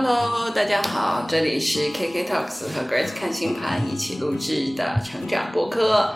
Hello，大家好，这里是 KK Talks 和 Grace 看星盘一起录制的成长播客。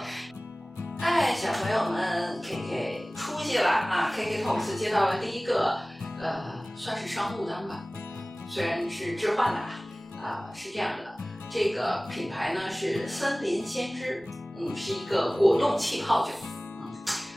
嗨，小朋友们，KK 出息了啊！KK Talks 接到了第一个，呃，算是商务单吧，虽然是置换的啊，是这样的，这个品牌呢是森林先知，嗯，是一个果冻气泡酒，嗯，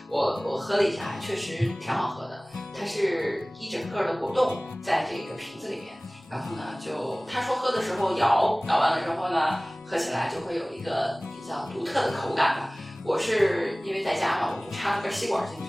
我我喝了一下，确实挺好喝的，它是一整个的果冻在这个瓶子里面。然后呢，就他说喝的时候摇摇完了之后呢，喝起来就会有一个比较独特的口感吧。我是因为在家嘛，我就插了根吸管进去，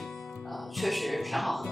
呃，确实挺好喝的。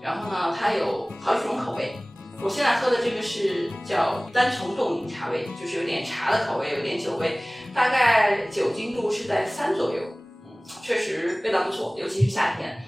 然后呢，它有好几种口味，我现在喝的这个是叫单丛冻柠茶味，就是有点茶的口味，有点酒味，大概酒精度是在三左右，嗯，确实味道不错，尤其是夏天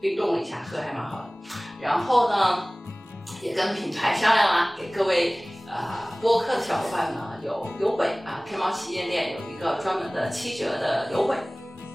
冰冻了一下喝还蛮好的。然后呢。也跟品牌商量了，给各位呃播客的小伙伴呢有优惠啊！天猫旗舰店有一个专门的七折的优惠，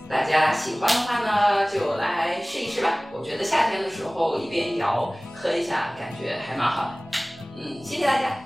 大家喜欢的话呢就来试一试吧。我觉得夏天的时候一边摇喝一下，感觉还蛮好的。嗯，谢谢大家。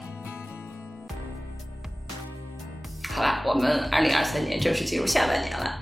好了，我们二零二三年正式进入下半年了，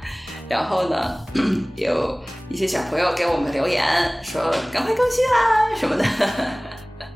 然后呢，有一些小朋友给我们留言说赶快更新啦什么的。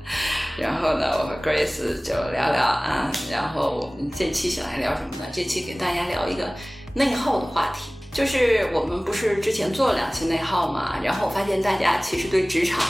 然后呢，我和 Grace 就聊聊啊，然后我们这期想来聊什么呢？这期给大家聊一个内耗的话题，就是我们不是之前做了两期内耗嘛，然后我发现大家其实对职场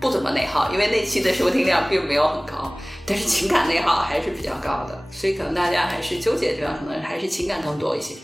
不怎么内耗，因为那期的收听量并没有很高，但是情感内耗还是比较高的，所以可能大家还是纠结的地方可能还是情感更多一些。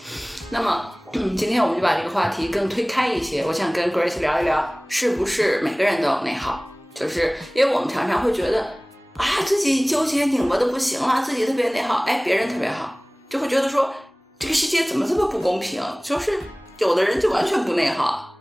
那么今天我们就把这个话题更推开一些，我想跟 Grace 聊一聊，是不是每个人都有内耗？就是因为我们常常会觉得啊，自己纠结拧巴的不行了，自己特别内耗，哎，别人特别好，就会觉得说这个世界怎么这么不公平？就是有的人就完全不内耗，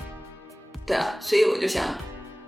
对啊，所以我就想，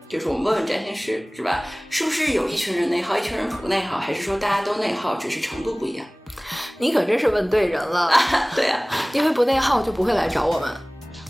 就是我们问问占星师是吧？是不是有一群人内耗，一群人不内耗，还是说大家都内耗，只是程度不一样？你可真是问对人了，对啊，因为不内耗就不会来找我们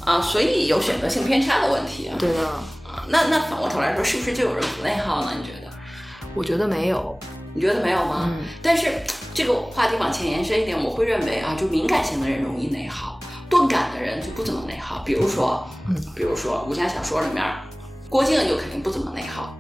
啊，所以有选择性偏差的问题啊，对的。那那反过头来说，是不是就有人不内耗呢？你觉得？我觉得没有，你觉得没有吗？嗯。但是这个话题往前延伸一点，我会认为啊，就敏感型的人容易内耗，钝感的人就不怎么内耗。比如说，嗯，比如说武侠小说里面，郭靖就肯定不怎么内耗。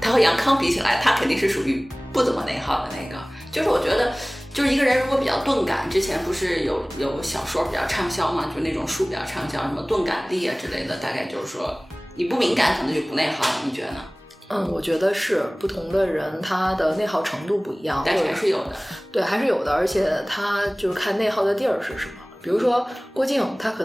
他和杨康比起来，他肯定是属于不怎么内耗的那个。就是我觉得，就是一个人如果比较钝感，之前不是有有小说比较畅销嘛，就那种书比较畅销，什么钝感力啊之类的，大概就是说。你不敏感，可能就不内耗，你觉得呢？嗯，我觉得是不同的人，他的内耗程度不一样，但是还是有的。对，还是有的，而且他就是看内耗的地儿是什么。比如说郭靖，他可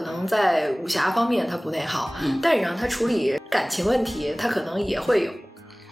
能在武侠方面他不内耗，但是让他处理感情问题，他可能也会有。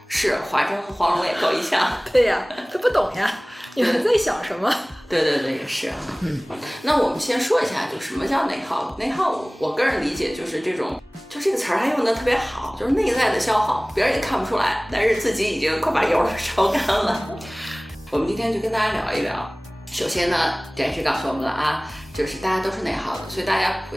是华筝和黄蓉也够一下。对呀，他不懂呀，你们在想什么？对对对，也是啊。嗯，那我们先说一下，就什么叫内耗？内耗，我个人理解就是这种。就这个词儿还用的特别好，就是内在的消耗，别人也看不出来，但是自己已经快把油都烧干了。我们今天就跟大家聊一聊。首先呢，展示告诉我们了啊，就是大家都是内耗的，所以大家不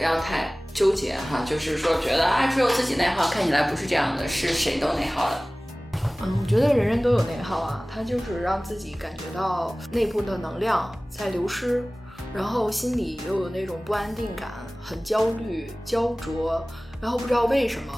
要太纠结哈，就是说觉得啊只有自己内耗，看起来不是这样的，是谁都内耗的。嗯，我觉得人人都有内耗啊，他就是让自己感觉到内部的能量在流失。然后心里又有那种不安定感，很焦虑、焦灼，然后不知道为什么，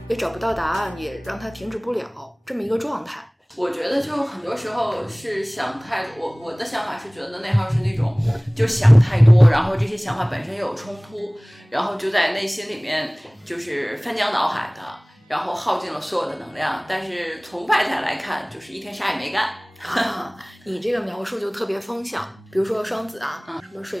也找不到答案，也让他停止不了这么一个状态。我觉得就很多时候是想太，我我的想法是觉得内耗是那种就想太多，然后这些想法本身又有冲突，然后就在内心里面就是翻江倒海的，然后耗尽了所有的能量。但是从外在来看，就是一天啥也没干。啊，你这个描述就特别风向，比如说双子啊，什么水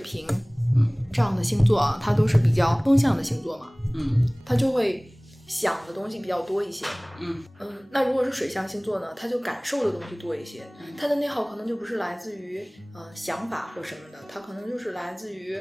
瓶，嗯，这样的星座啊，它都是比较风向的星座嘛，嗯，它就会想的东西比较多一些，嗯嗯，那如果是水象星座呢，它就感受的东西多一些，它的内耗可能就不是来自于呃想法或什么的，它可能就是来自于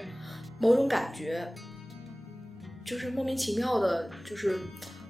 某种感觉，就是莫名其妙的，就是。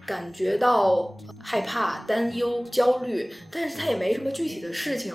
感觉到害怕、担忧、焦虑，但是他也没什么具体的事情。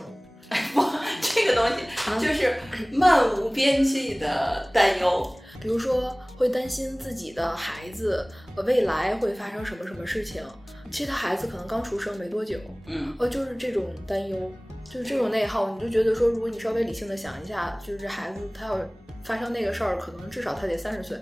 哎不，这个东西就是漫无边际的担忧。比如说，会担心自己的孩子未来会发生什么什么事情。其实他孩子可能刚出生没多久，嗯，呃，就是这种担忧。就是这种内耗，你就觉得说，如果你稍微理性的想一下，就是这孩子他要发生那个事儿，可能至少他得三十岁，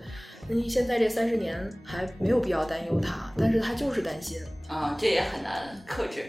那你现在这三十年还没有必要担忧他，但是他就是担心，啊、这也很难克制。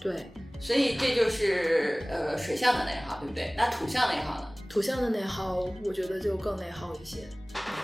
对。所以这就是呃水象的内耗，对不对？那土象内耗呢？土象的内耗，我觉得就更内耗一些。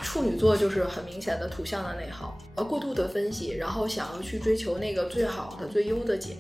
处女座就是很明显的土象的内耗，呃，过度的分析，然后想要去追求那个最好的、最优的解。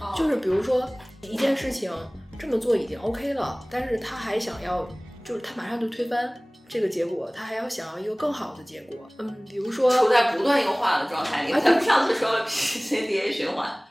哦就是比如说一件事情这么做已经 OK 了，但是他还想要，就是他马上就推翻这个结果，他还要想要一个更好的结果。嗯，比如说处在不断优化的状态里。啊咱们上次说了 PCDA 循环，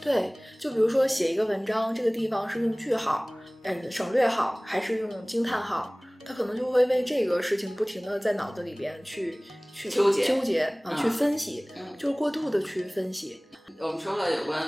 对，就比如说写一个文章，这个地方是用句号，嗯，省略号还是用惊叹号，他可能就会为这个事情不停的在脑子里边去去纠结纠结啊，嗯去分析，嗯就是过度的去分析。我们说了有关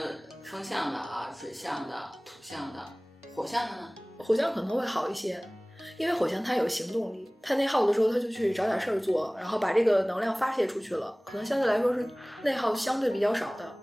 风象的啊、水象的、土象的、火象的呢？火象可能会好一些，因为火象它有行动力，它内耗的时候，他就去找点事儿做，然后把这个能量发泄出去了，可能相对来说是内耗相对比较少的。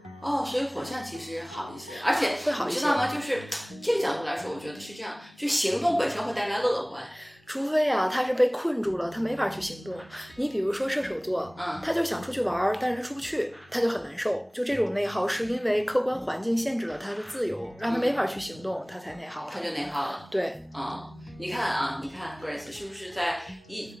哦，所以火象其实好一些，而且会好一些你知道吗？就是这个角度来说，我觉得是这样，就行动本身会带来乐观。除非啊，他是被困住了，他没法去行动。你比如说射手座，嗯他就想出去玩儿，但是他出不去，他就很难受。就这种内耗，是因为客观环境限制了他的自由，让他没法去行动，他才内耗。他就内耗了对，啊、你看啊，你看 Grace 是不是在一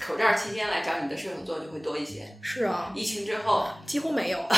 口罩期间来找你的射手座就会多一些？是啊，疫情之后，几乎没有。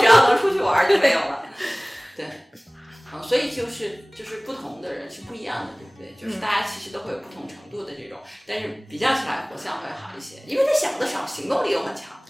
只要能出去玩儿就没有了。对，啊，所以就是就是不同的人是不一样的，对不对？就是嗯大家其实都会有不同程度的这种，但是比较起来，火象会好一些，因为他想的少，行动力又很强。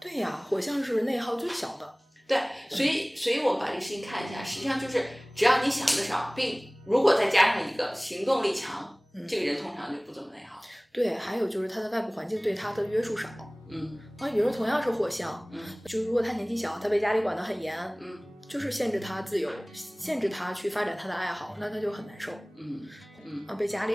对呀，火象是内耗最小的。对，所以所以我们把这个事情看一下，实际上就是只要你想的少，并如果再加上一个行动力强，嗯这个人通常就不怎么内耗。对，还有就是他的外部环境对他的约束少。嗯啊，比如说同样是火象，嗯就如果他年纪小，他被家里管得很严，嗯就是限制他自由，限制他去发展他的爱好，那他就很难受嗯嗯啊。被家里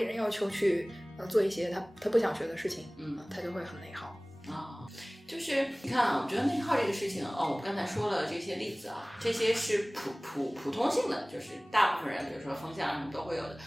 人要求去呃做一些他他不想学的事情嗯啊，他就会很内耗。啊，就是你看啊，我觉得内耗这个事情哦，我刚才说了这些例子啊，这些是普普普通性的，就是大部分人，比如说风象什么都会有的，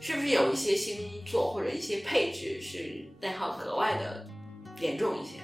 是不是有一些星座或者一些配置是内耗格外的严重一些？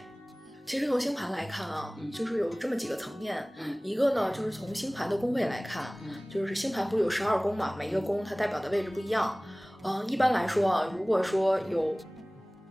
其实从星盘来看啊，嗯就是有这么几个层面。嗯一个呢，就是从星盘的宫位来看，嗯就是星盘不是有十二宫嘛，每一个宫它代表的位置不一样。嗯、一般来说啊，如果说有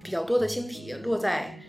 比较多的星体落在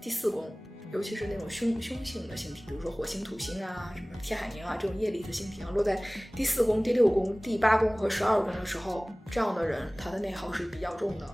第四宫，尤其是那种凶凶性的星体，比如说火星、土星啊、什么天海冥啊这种业力的星体啊，落在第四宫、第六宫、第八宫和十二宫的时候，这样的人他的内耗是比较重的。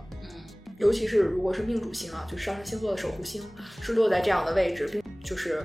尤其是如果是命主星啊，就上升星座的守护星是落在这样的位置，并就是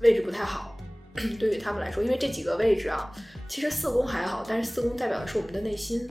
位置不太好，对于他们来说，因为这几个位置啊，其实四宫还好，但是四宫代表的是我们的内心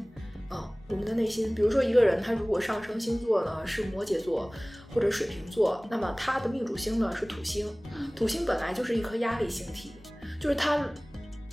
啊，我们的内心。比如说一个人他如果上升星座呢是摩羯座或者水瓶座，那么他的命主星呢是土星，土星本来就是一颗压力星体，就是它。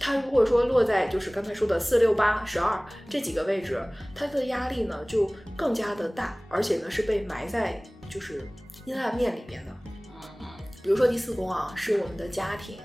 它如果说落在就是刚才说的四六八十二这几个位置，它的压力呢就更加的大，而且呢是被埋在就是阴暗面里面的。嗯嗯比如说第四宫啊，是我们的家庭，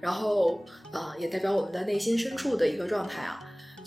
然后呃也代表我们的内心深处的一个状态啊。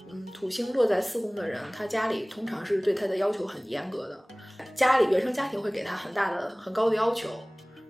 嗯，土星落在四宫的人，他家里通常是对他的要求很严格的，家里原生家庭会给他很大的、很高的要求，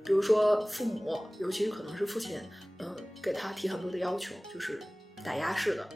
比如说父母，尤其是可能是父亲，嗯，给他提很多的要求，就是打压式的，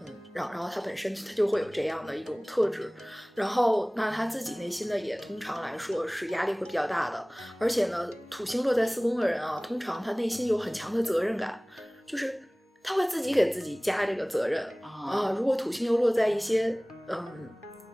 嗯，然后然后他本身他就会有这样的一种特质，然后那他自己内心呢也通常来说是压力会比较大的，而且呢，土星落在四宫的人啊，通常他内心有很强的责任感，就是他会自己给自己加这个责任啊啊。如果土星又落在一些嗯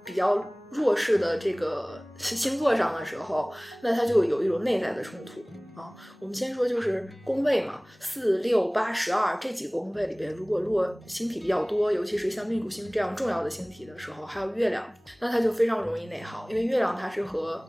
比较弱势的这个 星座上的时候，那他就有一种内在的冲突啊。我们先说就是宫位嘛，四六八十二这几个宫位里边，如果落星体比较多，尤其是像命主星这样重要的星体的时候，还有月亮，那它就非常容易内耗，因为月亮它是和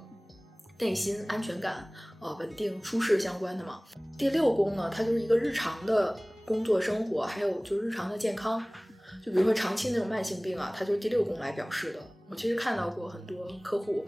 内心安全感、呃稳定、舒适相关的嘛。第六宫呢，它就是一个日常的工作生活，还有就日常的健康。就比如说长期那种慢性病啊，它就是第六宫来表示的。我其实看到过很多客户，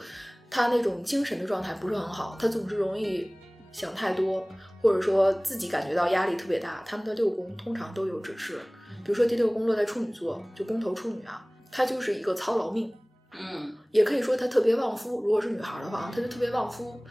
他那种精神的状态不是很好，他总是容易想太多，或者说自己感觉到压力特别大，他们的六宫通常都有指示。比如说第六宫落在处女座，就宫头处女啊，她就是一个操劳命，嗯也可以说她特别旺夫。如果是女孩的话，她就特别旺夫。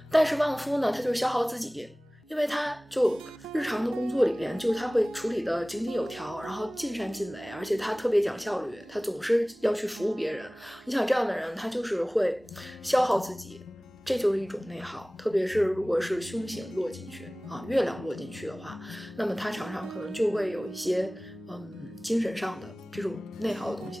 但是旺夫呢，她就是消耗自己，因为她就日常的工作里边，就是她会处理的井井有条，然后尽善尽美，而且她特别讲效率，她总是要去服务别人。你想这样的人，他就是会消耗自己，这就是一种内耗。特别是如果是凶星落进去啊，月亮落进去的话，那么他常常可能就会有一些嗯精神上的这种内耗的东西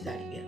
在里边。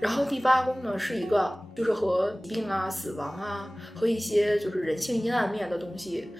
然后第八宫呢是一个就是和疾病啊、死亡啊和一些就是人性阴暗面的东西，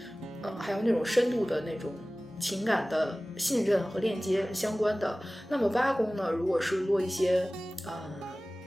嗯，还有那种深度的那种情感的信任和链接相关的。那么八宫呢，如果是落一些呃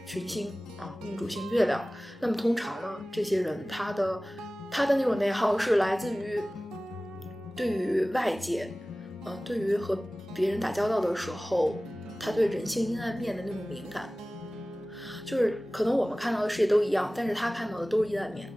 群星啊，命主星月亮，那么通常呢，这些人他的他的那种内耗是来自于对于外界，呃，对于和别人打交道的时候，他对人性阴暗面的那种敏感。就是可能我们看到的世界都一样，但是他看到的都是阴暗面，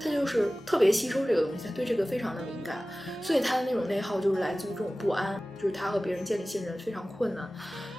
他就是特别吸收这个东西，他对这个非常的敏感，所以他的那种内耗就是来自于这种不安，就是他和别人建立信任非常困难，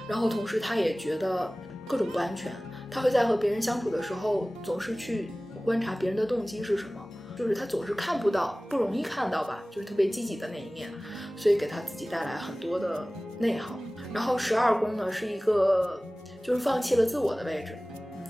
然后同时他也觉得各种不安全，他会在和别人相处的时候总是去观察别人的动机是什么，就是他总是看不到，不容易看到吧，就是特别积极的那一面，所以给他自己带来很多的内耗。然后十二宫呢是一个就是放弃了自我的位置。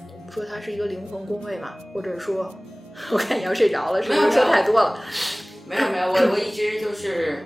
我们说它是一个灵魂宫位嘛，或者说，我看你要睡着了，是不是说太多了？没有没有，我我一直就是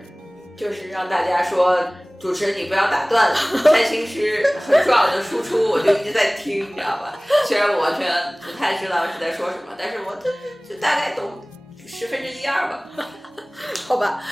就是让大家说，主持人你不要打断了，开心是很重要的输出，我就一直在听，你知道吧？虽然我完全不太知道是在说什么，但是我就就大概懂十分之一二吧。好吧，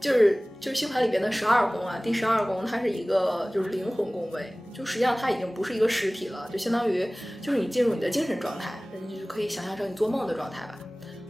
就是就是星盘里边的十二宫啊，第十二宫它是一个就是灵魂宫位，就实际上它已经不是一个实体了，就相当于就是你进入你的精神状态，你就可以想象成你做梦的状态吧，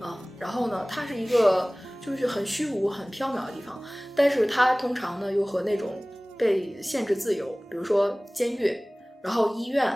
啊，然后呢，它是一个就是很虚无、很缥缈的地方，但是它通常呢又和那种被限制自由，比如说监狱，然后医院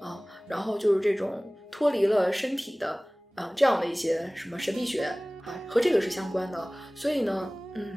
啊，然后就是这种脱离了身体的啊这样的一些什么神秘学啊，和这个是相关的，所以呢，嗯。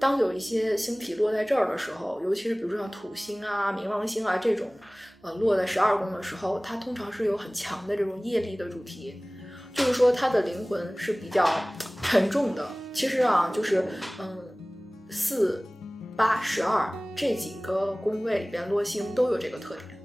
当有一些星体落在这儿的时候，尤其是比如说像土星啊、冥王星啊这种，呃，落在十二宫的时候，它通常是有很强的这种业力的主题，就是说它的灵魂是比较沉重的。其实啊，就是嗯，四、八、十二这几个宫位里边落星都有这个特点，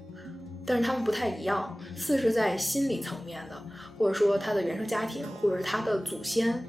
但是它们不太一样。四是在心理层面的，或者说他的原生家庭，或者是他的祖先。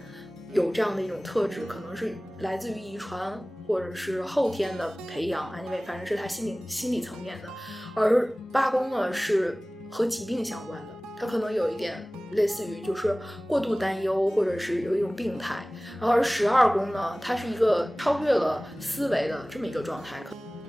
有这样的一种特质，可能是来自于遗传，或者是后天的培养啊，因为反正是他心理心理层面的。而八宫呢是和疾病相关的，他可能有一点类似于就是过度担忧，或者是有一种病态。然后十二宫呢，它是一个超越了思维的这么一个状态，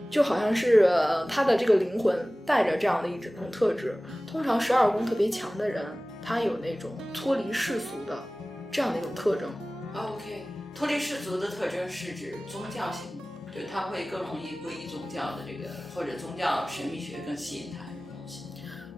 就好像是他的这个灵魂带着这样的一种特质。通常十二宫特别强的人，他有那种脱离世俗的这样的一种特征。OK，脱离世俗的特征是指宗教性，就他会更容易皈依宗教的这个，或者宗教神秘学更吸引他。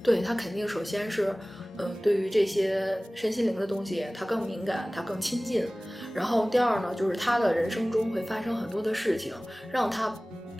对他肯定首先是，呃，对于这些身心灵的东西，他更敏感，他更亲近。然后第二呢，就是他的人生中会发生很多的事情，让他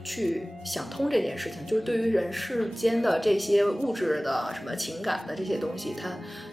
去想通这件事情。就是对于人世间的这些物质的、什么情感的这些东西，他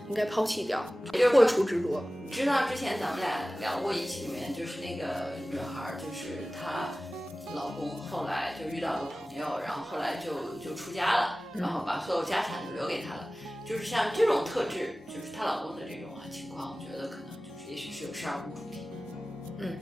应该抛弃掉，破除执着。知道之前咱们俩聊过一期里面，就是那个女孩，就是她老公后来就遇到个朋友，然后后来就就出家了，然后把所有家产都留给她了。就是像这种特质，就是她老公的这种情况，我觉得可能就是也许是有十二宫主题。嗯，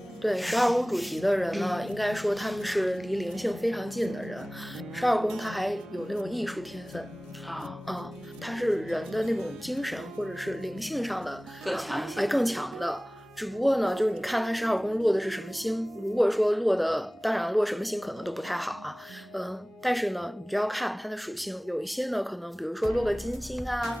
对，十二宫主题的人呢，应该说他们是离灵性非常近的人。十二宫他还有那种艺术天分啊啊。它是人的那种精神或者是灵性上的更强一些，哎，更强的。只不过呢，就是你看它十二宫落的是什么星，如果说落的，当然落什么星可能都不太好啊。嗯，但是呢，你就要看它的属性，有一些呢，可能比如说落个金星啊，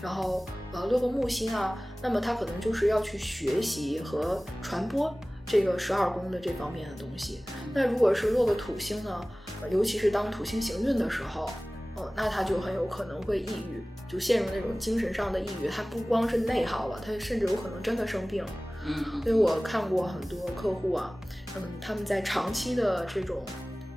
然后呃落个木星啊，那么它可能就是要去学习和传播这个十二宫的这方面的东西。那如果是落个土星呢，尤其是当土星行运的时候。哦，那他就很有可能会抑郁，就陷入那种精神上的抑郁。他不光是内耗了，他甚至有可能真的生病。嗯，因为我看过很多客户啊，嗯，他们在长期的这种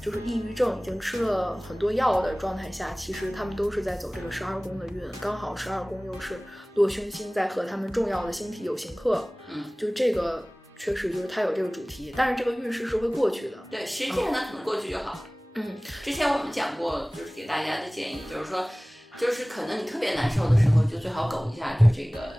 就是抑郁症已经吃了很多药的状态下，其实他们都是在走这个十二宫的运，刚好十二宫又是落凶星在和他们重要的星体有刑克，嗯，就这个确实就是它有这个主题，但是这个运势是会过去的。对，实际上呢可能过去就好。嗯，之前我们讲过，就是给大家的建议，就是说，就是可能你特别难受的时候，就最好苟一下，就这个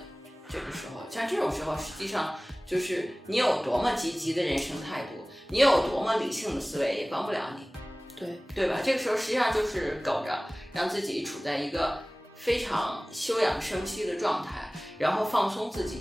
这个时候，像这种时候，实际上就是你有多么积极的人生态度，你有多么理性的思维，也帮不了你。对，对吧？这个时候实际上就是苟着，让自己处在一个非常休养生息的状态，然后放松自己，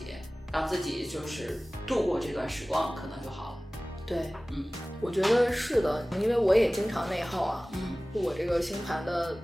让自己就是度过这段时光，可能就好了。对，嗯，我觉得是的，因为我也经常内耗啊，嗯，我这个星盘的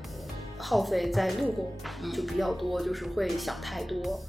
耗费在六宫嗯就比较多，就是会想太多，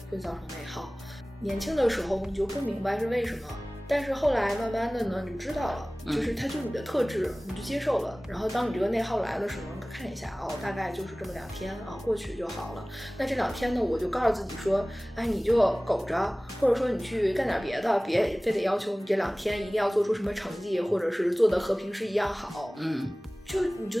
会造成内耗。年轻的时候你就不明白是为什么，但是后来慢慢的呢，你就知道了，嗯就是它就是你的特质，你就接受了。然后当你这个内耗来的时候，看一下哦，大概就是这么两天啊，过去就好了。那这两天呢，我就告诉自己说，哎，你就苟着，或者说你去干点别的，别非得要求你这两天一定要做出什么成绩，或者是做的和平时一样好。嗯就你就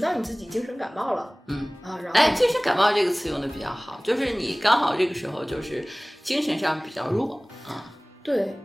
当你自己精神感冒了嗯。啊，然后哎，精神感冒这个词用的比较好，就是你刚好这个时候就是精神上比较弱啊。对，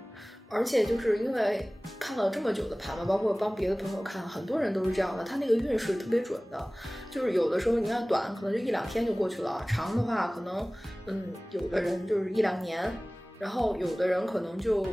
而且就是因为看了这么久的盘嘛，包括帮别的朋友看，很多人都是这样的，他那个运势特别准的，就是有的时候你看短可能就一两天就过去了，长的话可能嗯有的人就是一两年，然后有的人可能就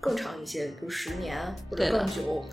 更长一些，比如十年或者更久。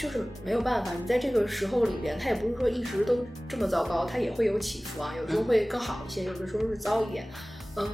就是没有办法，你在这个时候里边，它也不是说一直都这么糟糕，它也会有起伏啊，有时候会更好一些，有的时候是糟一点，嗯，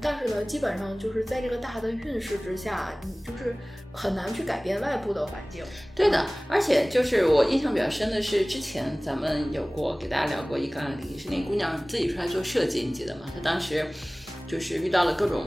但是呢，基本上就是在这个大的运势之下，你就是很难去改变外部的环境。对的，而且就是我印象比较深的是，之前咱们有过给大家聊过一个案例，是那姑娘自己出来做设计，你记得吗？她当时就是遇到了各种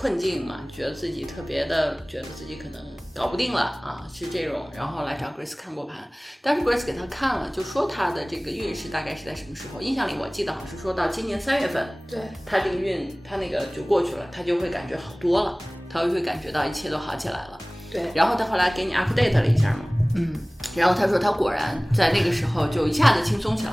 困境嘛，觉得自己特别的，觉得自己可能搞不定了啊，是这种，然后来找 Grace 看过盘，当时 Grace 给他看了，就说他的这个运势大概是在什么时候？印象里我记得好像是说到今年三月份，对，他这个运，他那个就过去了，他就会感觉好多了，他就会感觉到一切都好起来了。对，然后他后来给你 update 了一下嘛，嗯，然后他说他果然在那个时候就一下子轻松起来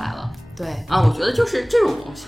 了。对，啊！我觉得就是这种东西，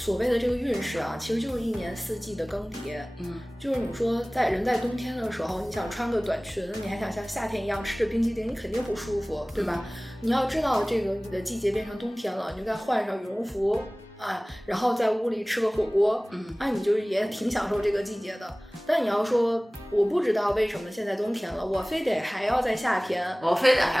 所谓的这个运势啊，其实就是一年四季的更迭。嗯，就是你说在人在冬天的时候，你想穿个短裙，你还想像夏天一样吃着冰激凌，你肯定不舒服，对吧？你要知道这个你的季节变成冬天了，你就该换上羽绒服啊，然后在屋里吃个火锅，嗯，啊，你就也挺享受这个季节的。但你要说我不知道为什么现在冬天了，我非得还要在夏天，我非得还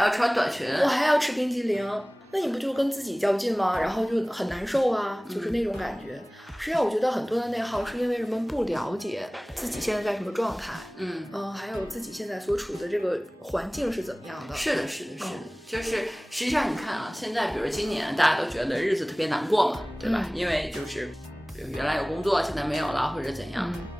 要穿短裙，我还要吃冰激凌，那你不就跟自己较劲吗？然后就很难受啊，就是那种感觉。实际上，我觉得很多的内耗是因为人们不了解自己现在在什么状态，嗯，嗯、还有自己现在所处的这个环境是怎么样的。是的，是的，是的，就是实际上你看啊，现在比如今年大家都觉得日子特别难过嘛，对吧？因为就是比如原来有工作，现在没有了，或者怎样，嗯，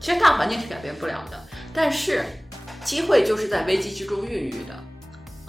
其实大环境是改变不了的，但是机会就是在危机之中孕育的。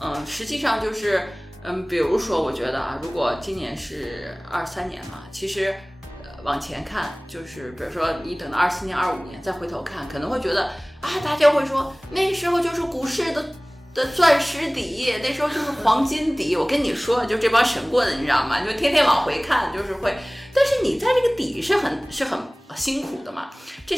嗯，实际上就是，嗯，比如说，我觉得啊，如果今年是二三年嘛，其实，呃，往前看，就是比如说你等到二四年、二五年再回头看，可能会觉得啊，大家会说那时候就是股市的的钻石底，那时候就是 黄金底。我跟你说，就这帮神棍，你知道吗？就天天往回看，就是会。但是你在这个底是很是很辛苦的嘛。这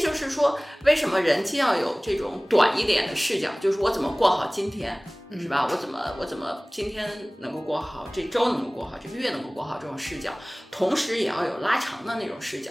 就是说，为什么人既要有这种短一点的视角，就是我怎么过好今天，是吧？我怎么我怎么今天能够过好，这周能够过好，这个月能够过好这种视角，同时也要有拉长的那种视角。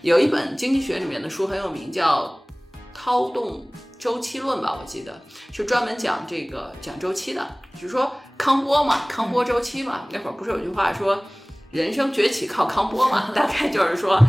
有一本经济学里面的书很有名，叫《涛动周期论》吧，我记得是专门讲这个讲周期的，就是说康波嘛，康波周期嘛。那会儿不是有句话说，人生崛起靠康波嘛？大概就是说，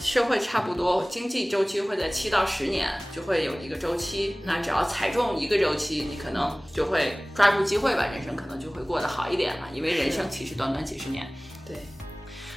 社会差不多经济周期会在七到十年就会有一个周期，那只要踩中一个周期，你可能就会抓住机会吧，人生可能就会过得好一点嘛。因为人生其实短短几十年，对，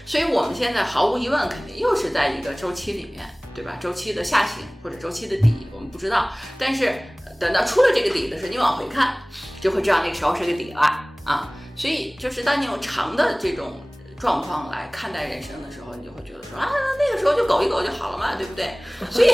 所以我们现在毫无疑问肯定又是在一个周期里面，对吧？周期的下行或者周期的底，我们不知道。但是呃等到出了这个底的时候，你往回看，就会知道那个时候是个底了啊。所以就是当你用长的这种状况来看待人生的时候，你就会觉得说啊，那个时候就苟一苟就好了嘛，对不对？所以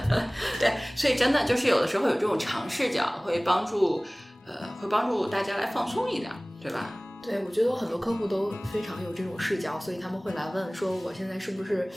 对，所以真的就是有的时候有这种长视角会帮助。呃，会帮助大家来放松一点，对吧？对，我觉得我很多客户都非常有这种视角，所以他们会来问说，我现在是不是，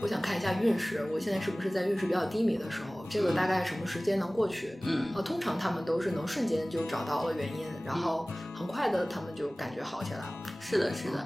我想看一下运势，我现在是不是在运势比较低迷的时候，这个大概什么时间能过去？嗯，呃，通常他们都是能瞬间就找到了原因，然后很快的他们就感觉好起来了。是的，是的。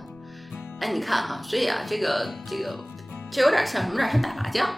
哎，你看哈，所以啊，这个这个，这有点像什么？有点像打麻将，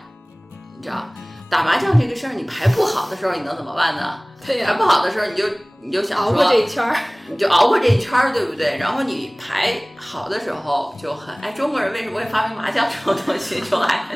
你知道？打麻将这个事儿，你牌不好的时候，你能怎么办呢？对呀，牌不好的时候，你就。你就想熬过这一圈儿，你就熬过这一圈儿，对不对？然后你牌好的时候就很哎，中国人为什么会发明麻将这种东西？就还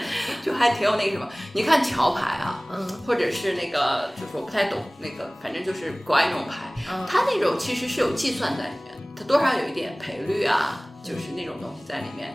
就还挺有那个什么？你看桥牌啊，嗯，或者是那个，就是我不太懂那个，反正就是国外那种牌，它那种其实是有计算在里面，它多少有一点赔率啊，就是那种东西在里面。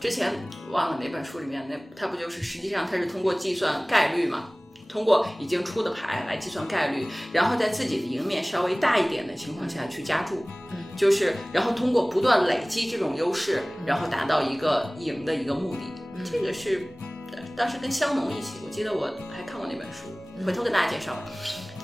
之前忘了哪本书里面那，它不就是实际上它是通过计算概率嘛？通过已经出的牌来计算概率，然后在自己的赢面稍微大一点的情况下去加注，就是然后通过不断累积这种优势，然后达到一个赢的一个目的。这个是当时跟香农一起，我记得我还看过那本书，回头跟大家介绍。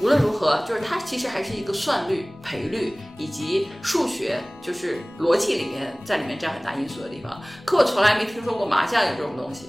无论如何，就是它其实还是一个算率、赔率以及数学，就是逻辑里面在里面占很大因素的地方。可我从来没听说过麻将有这种东西，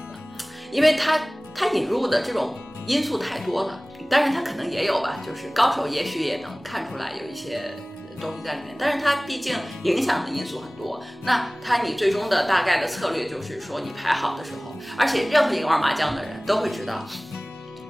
因为它。它引入的这种因素太多了，当然它可能也有吧，就是高手也许也能看出来有一些东西在里面，但是它毕竟影响的因素很多。那它你最终的大概的策略就是说，你牌好的时候，而且任何一个玩麻将的人都会知道，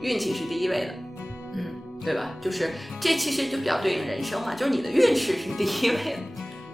运气是第一位的，对吧？就是这其实就比较对应人生嘛，就是你的运势是第一位的。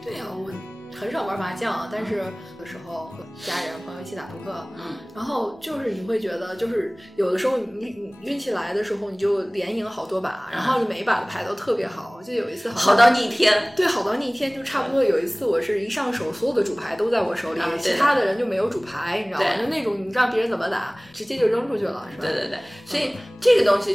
对呀，我。很少玩麻将，但是有的时候和家人朋友一起打扑克，嗯，然后就是你会觉得，就是有的时候你你运气来的时候，你就连赢好多把，然后你每一把的牌都特别好。就有一次好到逆天，对，好到逆天，就差不多有一次我是一上手，所有的主牌都在我手里，其他的人就没有主牌，你知道吗？就那种你让别人怎么打，直接就扔出去了，是吧？对对对，所以这个东西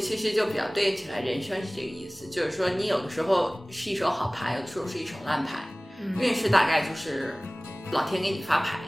其实就比较对应起来，人生是这个意思，就是说你有的时候是一手好牌，有的时候是一手烂牌。运势大概就是老天给你发牌，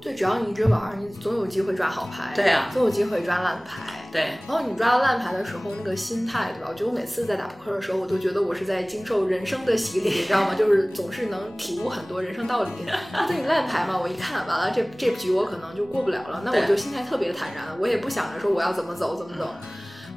对，只要你一直玩，你总有机会抓好牌，对呀，总有机会抓烂牌，对。然后你抓到烂牌的时候，那个心态，对吧？我觉得我每次在打扑克的时候，我都觉得我是在经受人生的洗礼，你知道吗？就是总是能体悟很多人生道理。那对你烂牌嘛，我一看完了，这这局我可能就过不了了，那我就心态特别坦然，我也不想着说我要怎么走怎么走。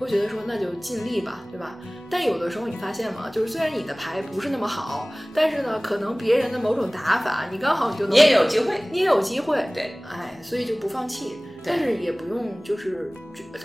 会觉得说那就尽力吧，对吧？但有的时候你发现吗？就是虽然你的牌不是那么好，但是呢，可能别人的某种打法，你刚好你就能，你也有机会，你也有机会，对，哎，所以就不放弃，但是也不用就是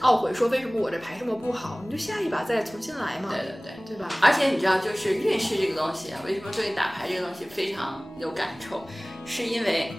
懊悔说为什么我这牌这么不好，你就下一把再重新来嘛，对对对，对吧？而且你知道，就是运势这个东西啊，为什么对打牌这个东西非常有感触？是因为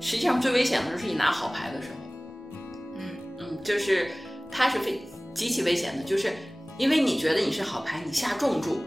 实际上最危险的是你拿好牌的时候，嗯嗯，就是它是非。极其危险的，就是因为你觉得你是好牌，你下重注，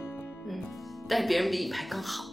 嗯，但是别人比你牌更好，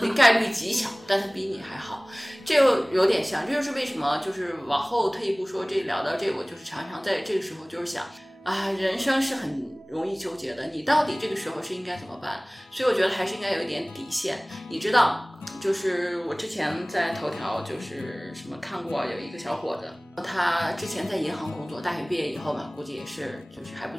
那概率极小，但他比你还好，这又有点像，这就是为什么，就是往后退一步说，这聊到这，我就是常常在这个时候就是想。啊，人生是很容易纠结的，你到底这个时候是应该怎么办？所以我觉得还是应该有一点底线。你知道，就是我之前在头条就是什么看过，有一个小伙子，他之前在银行工作，大学毕业以后吧，估计也是就是还不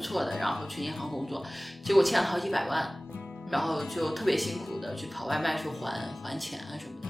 错的，然后去银行工作，结果欠了好几百万，然后就特别辛苦的去跑外卖去还还钱啊什么的。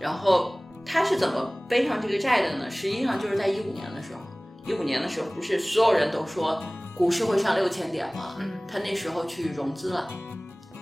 然后他是怎么背上这个债的呢？实际上就是在一五年的时候。一五年的时候，不是所有人都说股市会上六千点嘛？嗯，他那时候去融资了，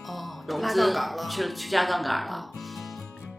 哦，融资去去加杠杆了。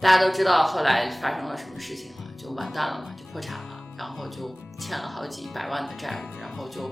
大家都知道后来发生了什么事情了，就完蛋了嘛，就破产了，然后就欠了好几百万的债务，然后就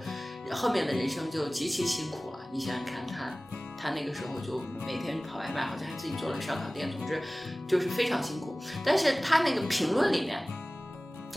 后面的人生就极其辛苦了。你想想看，他他那个时候就每天跑外卖，好像还自己做了烧烤店，总之就是非常辛苦。但是他那个评论里面。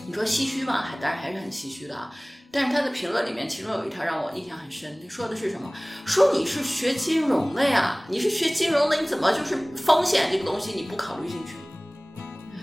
你说唏嘘吗？还当然还是很唏嘘的啊。但是他的评论里面，其中有一条让我印象很深。你说的是什么？说你是学金融的呀，你是学金融的，你怎么就是风险这个东西你不考虑进去？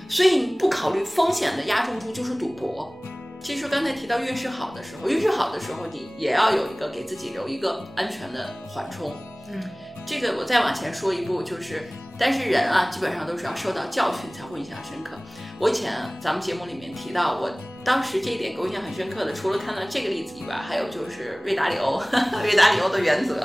所以你不考虑风险的压重注就是赌博。其实刚才提到运势好的时候，运势好的时候你也要有一个给自己留一个安全的缓冲。嗯，这个我再往前说一步，就是但是人啊，基本上都是要受到教训才会印象深刻。我以前咱们节目里面提到，我当时这一点给我印象很深刻的，除了看到这个例子以外，还有就是瑞达里欧，瑞达里欧的原则。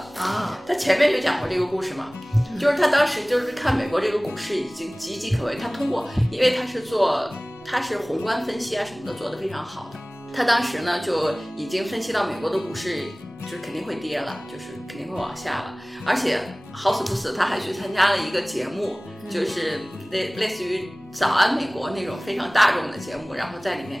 啊，他前面就讲过这个故事嘛，就是他当时就是看美国这个股市已经岌岌可危，他通过，因为他是做他是宏观分析啊什么的做得非常好的，他当时呢就已经分析到美国的股市就是肯定会跌了，就是肯定会往下了，而且。好死不死，他还去参加了一个节目，就是类类似于《早安美国》那种非常大众的节目，然后在里面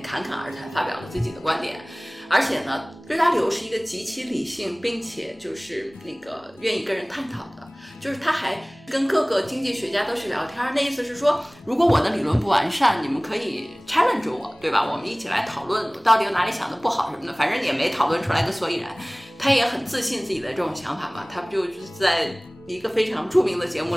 侃侃而谈，发表了自己的观点。而且呢，瑞达里欧是一个极其理性，并且就是那个愿意跟人探讨的，就是他还跟各个经济学家都去聊天。那意思是说，如果我的理论不完善，你们可以 challenge 我，对吧？我们一起来讨论到底有哪里想的不好什么的，反正也没讨论出来个所以然。他也很自信自己的这种想法嘛，他不就是在。一个非常著名的节目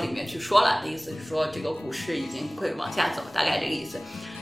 里面去说了，意思是说这个股市已经会往下走，大概这个意思。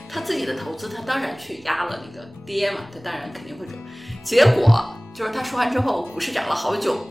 他自己的投资，他当然去压了那个跌嘛，他当然肯定会涨。结果就是他说完之后，股市涨了好久，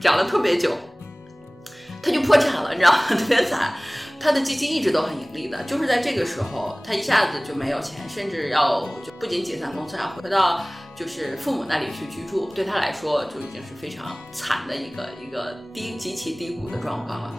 涨了特别久，他就破产了，你知道吗？特别惨。他的基金一直都很盈利的，就是在这个时候，他一下子就没有钱，甚至要就不仅解散公司，要回到。就是父母那里去居住，对他来说就已经是非常惨的一个一个低极其低谷的状况了。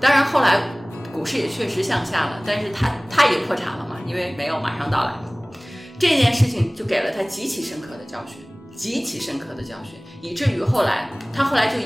当然后来股市也确实向下了，但是他他也破产了嘛，因为没有马上到来。这件事情就给了他极其深刻的教训，极其深刻的教训，以至于后来他后来就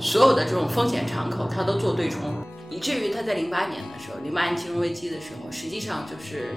所有的这种风险敞口他都做对冲，以至于他在零八年的时候，零八年金融危机的时候，实际上就是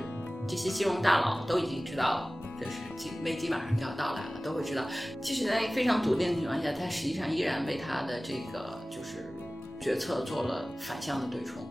这些金融大佬都已经知道了。就是危机马上就要到来了，都会知道。即使在非常笃定的情况下，他实际上依然为他的这个就是决策做了反向的对冲。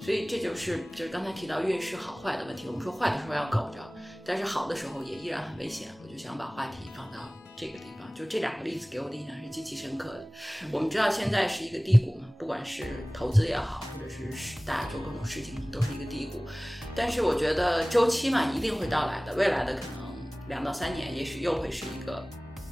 所以这就是就是刚才提到运势好坏的问题。我们说坏的时候要苟着，但是好的时候也依然很危险。我就想把话题放到这个地方，就这两个例子给我的印象是极其深刻的。我们知道现在是一个低谷嘛，不管是投资也好，或者是大家做各种事情都是一个低谷。但是我觉得周期嘛一定会到来的，未来的可能。两到三年，也许又会是一个，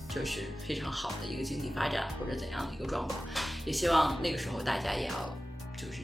就是非常好的一个经济发展或者怎样的一个状况。也希望那个时候大家也要，就是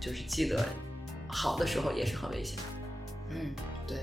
就是记得，好的时候也是很危险。嗯，对，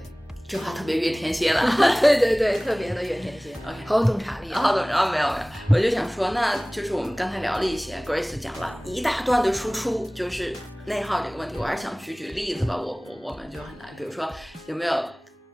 这话特别越天蝎了。对对对，特别的越天蝎。OK，好有洞察力。好懂，然后没有没有，我就想说，那就是我们刚才聊了一些，Grace 讲了一大段的输出，就是内耗这个问题。我还是想举举例子吧，我我我们就很难，比如说有没有？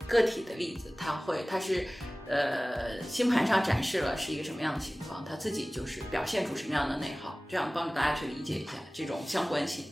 个体的例子，他会，他是，呃，星盘上展示了是一个什么样的情况，他自己就是表现出什么样的内耗，这样帮助大家去理解一下这种相关性。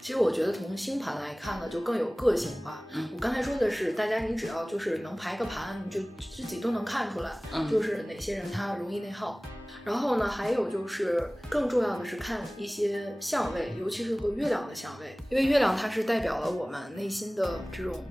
其实我觉得从星盘来看呢，就更有个性化。嗯，我刚才说的是，大家你只要就是能排个盘，你就自己都能看出来，就是哪些人他容易内耗。然后呢，还有就是更重要的是看一些相位，尤其是和月亮的相位，因为月亮它是代表了我们内心的这种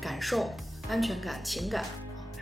感受。安全感、情感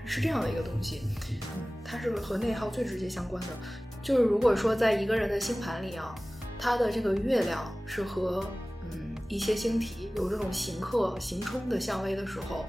是这样的一个东西，嗯，它是和内耗最直接相关的。就是如果说在一个人的星盘里啊，他的这个月亮是和嗯一些星体有这种行克、行冲的相位的时候，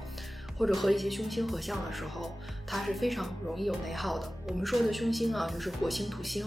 或者和一些凶星合相的时候，它是非常容易有内耗的。我们说的凶星啊，就是火星、土星、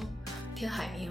天海冥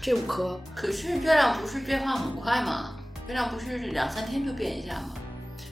这五颗。可是月亮不是变化很快吗？月亮不是两三天就变一下吗？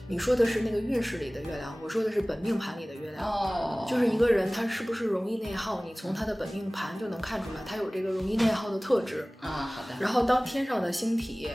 你说的是那个运势里的月亮，我说的是本命盘里的月亮。哦，就是一个人他是不是容易内耗，你从他的本命盘就能看出来，他有这个容易内耗的特质。啊，好的。然后当天上的星体，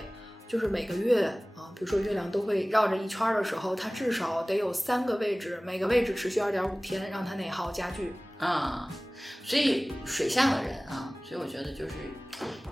就是每个月啊，比如说月亮都会绕着一圈的时候，它至少得有三个位置，每个位置持续二点五天，让它内耗加剧。啊，所以水象的人啊，所以我觉得就是，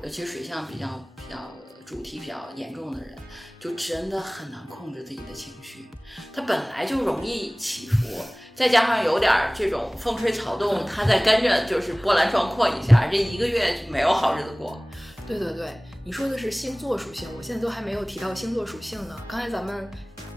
尤其水象比较比较。主题比较严重的人，就真的很难控制自己的情绪。他本来就容易起伏，再加上有点这种风吹草动，他再跟着就是波澜壮阔一下，这一个月就没有好日子过。对对对，你说的是星座属性，我现在都还没有提到星座属性呢。刚才咱们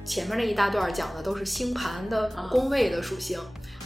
前面那一大段讲的都是星盘的宫位的属性，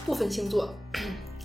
不分星座。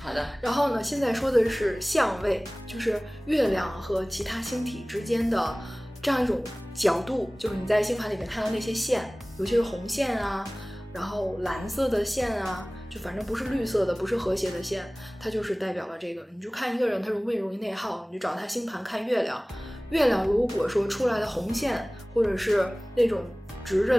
好的。然后呢，现在说的是相位，就是月亮和其他星体之间的。这样一种角度，就是你在星盘里面看到那些线，尤其是红线啊，然后蓝色的线啊，就反正不是绿色的，不是和谐的线，它就是代表了这个。你就看一个人他容不容易内耗，你就找他星盘看月亮，月亮如果说出来的红线或者是那种直着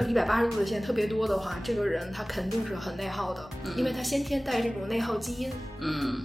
一百八十度的线特别多的话，这个人他肯定是很内耗的，因为他先天带这种内耗基因。嗯，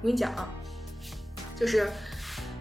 我跟你讲啊，就是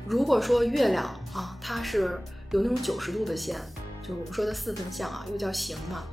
如果说月亮啊，它是有那种九十度的线，就是我们说的四分相啊，又叫形嘛，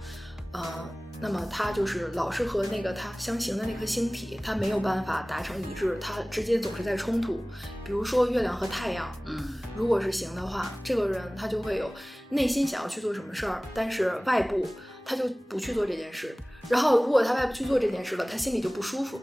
呃。那么它就是老是和那个它相形的那颗星体，它没有办法达成一致，它之间总是在冲突。比如说月亮和太阳，嗯，如果是形的话，这个人他就会有内心想要去做什么事儿，但是外部他就不去做这件事。然后如果他外部去做这件事了，他心里就不舒服。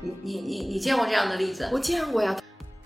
你你你你见过这样的例子？我见过呀，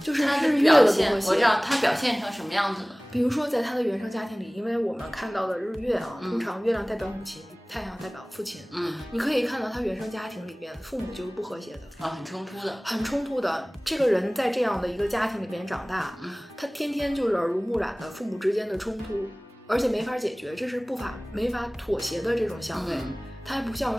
就是他日表的现，我知道他表现成什么样子呢？比如说在他的原生家庭里，因为我们看到的日月啊，通常月亮代表母亲。太阳代表父亲，嗯，你可以看到他原生家庭里边父母就是不和谐的啊，很冲突的，很冲突的。这个人在这样的一个家庭里边长大，嗯，他天天就是耳濡目染的父母之间的冲突，而且没法解决，这是不法没法妥协的这种相位。他还不像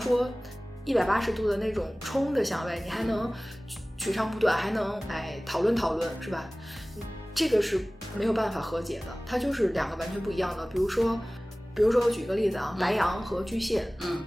说一百八十度的那种冲的相位，你还能取长补短，还能哎讨论讨论，是吧？这个是没有办法和解的，它就是两个完全不一样的。比如说。比如说，我举个例子啊，白羊和巨蟹，嗯，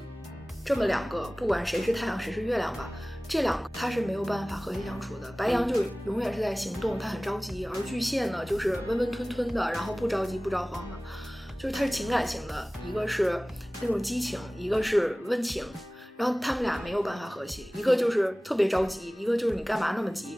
这么两个，不管谁是太阳，谁是月亮吧，这两个它是没有办法和谐相处的。白羊就永远是在行动，他很着急；而巨蟹呢，就是温温吞吞的，然后不着急不着慌的，就是它是情感型的，一个是那种激情，一个是温情，然后他们俩没有办法和谐，一个就是特别着急，一个就是你干嘛那么急。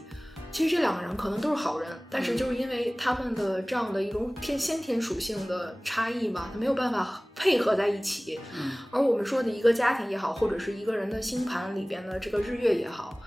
其实这两个人可能都是好人，但是就是因为他们的这样的一种天先天属性的差异嘛，他没有办法配合在一起。嗯，而我们说的一个家庭也好，或者是一个人的星盘里边的这个日月也好，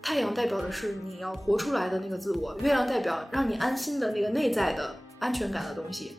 太阳代表的是你要活出来的那个自我，月亮代表让你安心的那个内在的安全感的东西。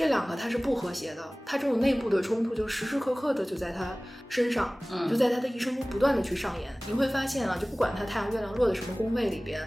这两个它是不和谐的，它这种内部的冲突就时时刻刻的就在他身上，就在他的一生中不断的去上演。你会发现啊，就不管他太阳、月亮落在什么宫位里边，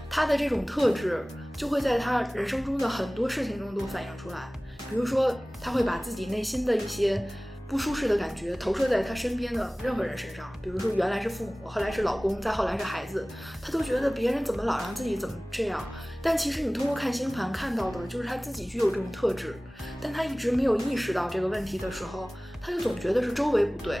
他的这种特质就会在他人生中的很多事情中都反映出来。比如说，他会把自己内心的一些。不舒适的感觉投射在他身边的任何人身上，比如说原来是父母，后来是老公，再后来是孩子，他都觉得别人怎么老让自己怎么这样。但其实你通过看星盘看到的就是他自己具有这种特质，但他一直没有意识到这个问题的时候，他就总觉得是周围不对。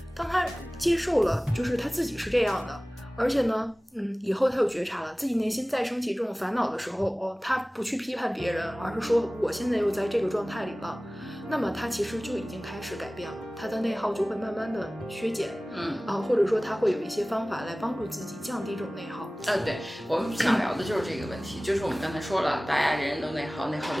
当他接受了，就是他自己是这样的，而且呢，嗯，以后他有觉察了自己内心再升起这种烦恼的时候，哦，他不去批判别人，而是说我现在又在这个状态里了。那么他其实就已经开始改变了，他的内耗就会慢慢的削减，嗯啊，或者说他会有一些方法来帮助自己降低这种内耗。呃，对我们想聊的就是这个问题，就是我们刚才说了，大家人人都内耗，内耗的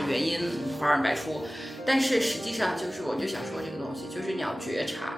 原因花样百出，但是实际上就是我就想说这个东西，就是你要觉察，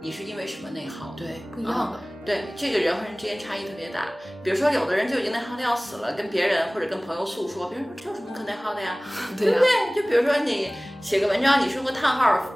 你是因为什么内耗？对，不一样的。对，这个人和人之间差异特别大。比如说，有的人就已经内耗的要死了，跟别人或者跟朋友诉说，别人说这有什么可内耗的呀？对不对？就比如说你写个文章，你是个叹号，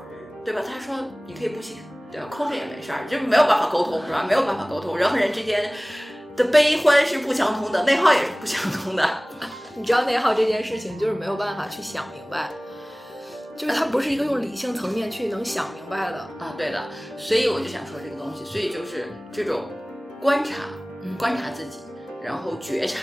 对吧？他说你可以不写，对吧？空着也没事儿，就没有办法沟通，是吧？没有办法沟通，人和人之间的悲欢是不相通的，内耗也是不相通的。你知道内耗这件事情，就是没有办法去想明白。就是它不是一个用理性层面去能想明白的啊，对的，所以我就想说这个东西，所以就是这种观察，观察自己，然后觉察，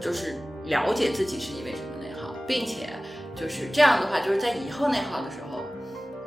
就是了解自己是因为什么内耗，并且就是这样的话，就是在以后内耗的时候，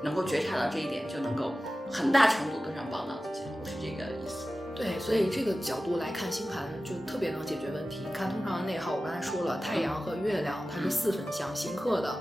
能够觉察到这一点，就能够很大程度的上帮到自己，我是这个意思。对，所以这个角度来看星盘就特别能解决问题。你看，通常的内耗，我刚才说了，太阳和月亮它是四分相刑克的。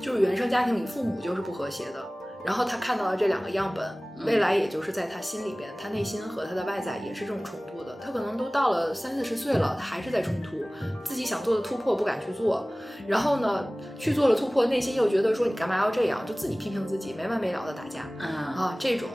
就是原生家庭里父母就是不和谐的，然后他看到了这两个样本，未来也就是在他心里边，他内心和他的外在也是这种冲突的。他可能都到了三四十岁了，他还是在冲突，自己想做的突破不敢去做，然后呢去做了突破，内心又觉得说你干嘛要这样，就自己批评自己，没完没了的打架啊这种，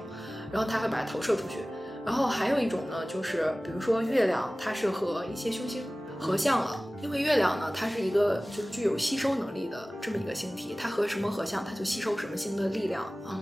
然后他会把它投射出去。然后还有一种呢，就是比如说月亮，它是和一些凶星。合相了，因为月亮呢，它是一个就是具有吸收能力的这么一个星体，它和什么合相，它就吸收什么星的力量啊。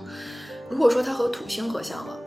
如果说它和土星合相了，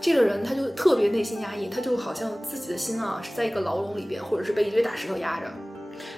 这个人他就特别内心压抑，他就好像自己的心啊是在一个牢笼里边，或者是被一堆大石头压着。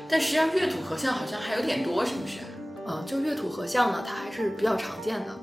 但实际上月土合相好像还有点多，是不是？嗯，就月土合相呢，它还是比较常见的。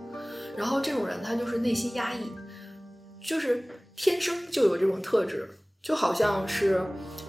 然后这种人他就是内心压抑，就是天生就有这种特质，就好像是。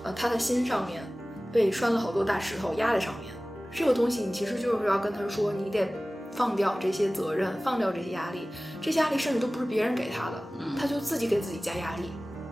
呃，他的心上面被拴了好多大石头压在上面，这个东西你其实就是要跟他说，你得放掉这些责任，放掉这些压力，这些压力甚至都不是别人给他的，他就自己给自己加压力。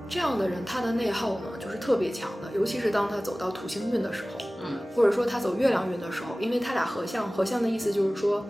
这样的人，他的内耗呢，就是特别强的，尤其是当他走到土星运的时候，嗯，或者说他走月亮运的时候，因为他俩合相，合相的意思就是说，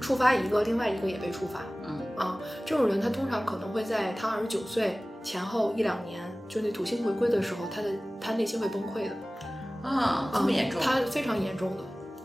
触发一个，另外一个也被触发，嗯啊，这种人他通常可能会在他二十九岁前后一两年，就那土星回归的时候，他的他内心会崩溃的，啊，这么严重？他非常严重的，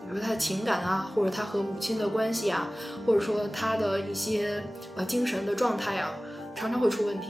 比如他的情感啊，或者他和母亲的关系啊，或者说他的一些呃精神的状态啊，常常会出问题。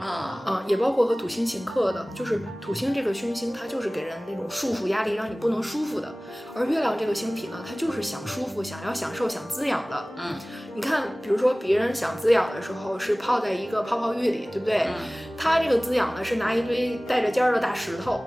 啊啊，也包括和土星行克的，就是土星这个凶星，它就是给人那种束缚压力，让你不能舒服的；而月亮这个星体呢，它就是想舒服、想要享受、想滋养的。嗯，你看，比如说别人想滋养的时候是泡在一个泡泡浴里，对不对？嗯，他这个滋养呢是拿一堆带着尖儿的大石头，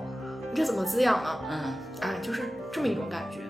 你这怎么滋养呢？嗯，哎，就是这么一种感觉。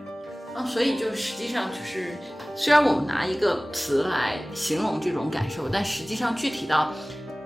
啊，所以就实际上就是，虽然我们拿一个词来形容这种感受，但实际上具体到。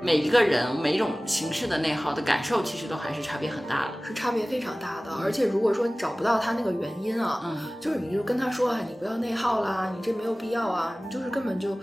每一个人每一种形式的内耗的感受，其实都还是差别很大的，是差别非常大的。而且如果说你找不到他那个原因啊，嗯，就是你就跟他说啊，你不要内耗啦，你这没有必要啊，你就是根本就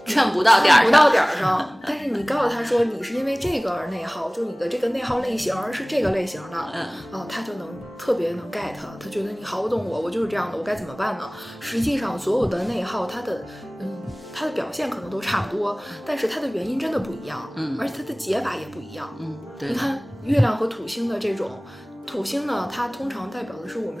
劝不到点儿上，不到点儿上。但是你告诉他说你是因为这个而内耗，就你的这个内耗类型是这个类型的，嗯，啊，他就能特别能 get，他觉得你好懂我，我就是这样的，我该怎么办呢？实际上所有的内耗，它的嗯。它的表现可能都差不多，但是它的原因真的不一样，嗯，而且它的解法也不一样，嗯，对。你看月亮和土星的这种，土星呢，它通常代表的是我们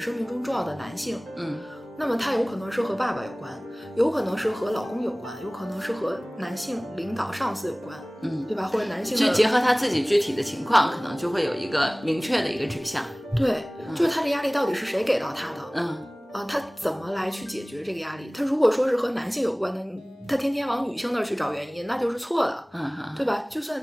生命中重要的男性，嗯，那么它有可能是和爸爸有关，有可能是和老公有关，有可能是和男性领导上司有关，嗯，对吧？或者男性就结合他自己具体的情况，可能就会有一个明确的一个指向，对，就是他的压力到底是谁给到他的，嗯，啊，他怎么来去解决这个压力？他如果说是和男性有关的，你。他天天往女性那儿去找原因，那就是错的，对吧？就算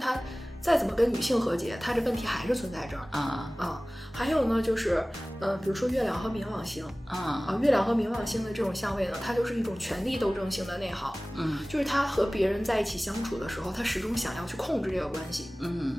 他再怎么跟女性和解，他这问题还是存在这儿，啊啊。还有呢，就是，呃，比如说月亮和冥王星，啊啊，月亮和冥王星的这种相位呢，它就是一种权力斗争性的内耗，嗯，就是他和别人在一起相处的时候，他始终想要去控制这个关系，嗯，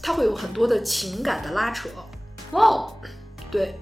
他会有很多的情感的拉扯，哇，对。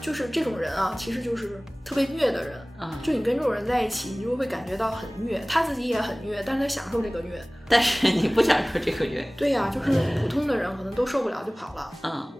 就是这种人啊，其实就是特别虐的人啊。就你跟这种人在一起，你就会感觉到很虐，他自己也很虐，但是他享受这个虐。但是你不享受这个虐。对呀，就是普通的人可能都受不了就跑了。嗯，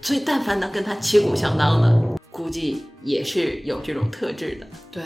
所以但凡能跟他旗鼓相当的，估计也是有这种特质的。对。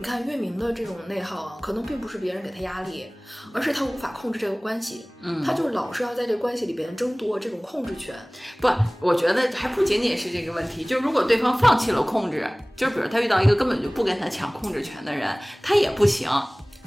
你看月明的这种内耗啊，可能并不是别人给他压力，而是他无法控制这个关系。嗯，他就是老是要在这个关系里边争夺这种控制权。不，我觉得还不仅仅是这个问题，就如果对方放弃了控制，就是比如他遇到一个根本就不跟他抢控制权的人，他也不行。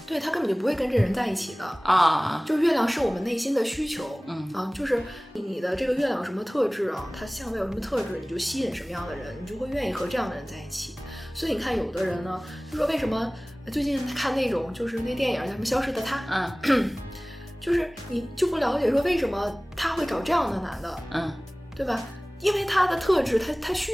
对他根本就不会跟这人在一起的啊。就是月亮是我们内心的需求。嗯啊，就是你的这个月亮有什么特质啊？它相位有什么特质，你就吸引什么样的人，你就会愿意和这样的人在一起。所以你看，有的人呢，就说为什么最近看那种就是那电影叫什么《消失的他》，嗯，就是你就不了解说为什么他会找这样的男的，嗯，对吧？因为他的特质，他他需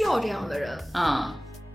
要这样的人，嗯，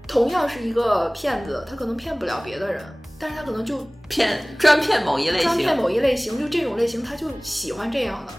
同样是一个骗子，他可能骗不了别的人，但是他可能就骗专骗某一类型，专骗某一类型，就这种类型他就喜欢这样的。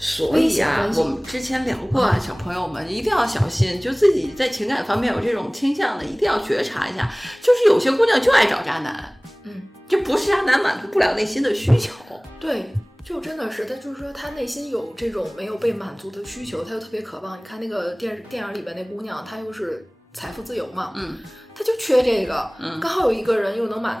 所以啊，我们之前聊过，啊，小朋友们一定要小心，就自己在情感方面有这种倾向的，一定要觉察一下。就是有些姑娘就爱找渣男，嗯，就不是渣男满足不了内心的需求。对，就真的是，他就是说他内心有这种没有被满足的需求，他就特别渴望。你看那个电视电影里边那姑娘，她又是财富自由嘛，嗯。他就缺这个，嗯，刚好有一个人又能满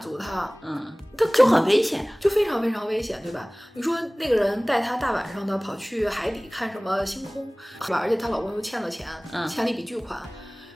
足他，嗯，他就很危险，就非常非常危险，对吧？你说那个人带他大晚上的跑去海底看什么星空，是吧？而且她老公又欠了钱，嗯，欠了一笔巨款，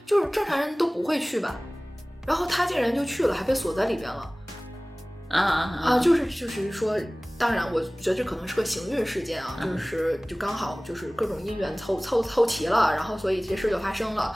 就是正常人都不会去吧？然后他竟然就去了，还被锁在里边了，啊啊啊！就是就是说，当然，我觉得这可能是个行运事件啊，就是就刚好就是各种因缘凑凑凑齐了，然后所以这事就发生了。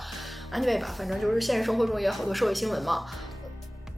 Anyway 吧，反正就是现实生活中也有好多社会新闻嘛。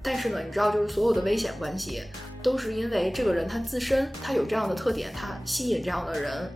但是呢，你知道，就是所有的危险关系都是因为这个人他自身他有这样的特点，他吸引这样的人，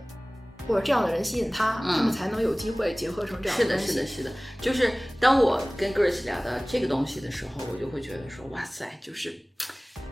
或者这样的人吸引他，他们才能有机会结合成这样。是的，是的，是的。就是当我跟 Grace 聊到这个东西的时候，我就会觉得说，哇塞，就是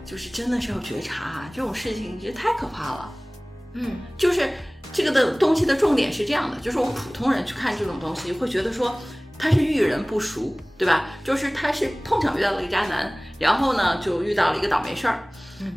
就是真的是要觉察啊这种事情，其实太可怕了。嗯，就是这个的东西的重点是这样的，就是我们普通人去看这种东西，会觉得说。他是遇人不淑，对吧？就是他是碰巧遇到了一个渣男，然后呢就遇到了一个倒霉事儿。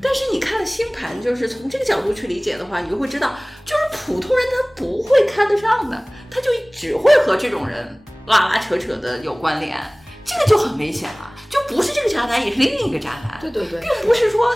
但是你看了星盘，就是从这个角度去理解的话，你就会知道，就是普通人他不会看得上的，他就只会和这种人拉拉扯扯的有关联，这个就很危险了。就不是这个渣男，也是另一个渣男。对对对，并不是说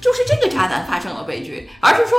就是这个渣男发生了悲剧，而是说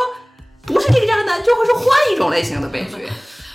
不是这个渣男就会是换一种类型的悲剧，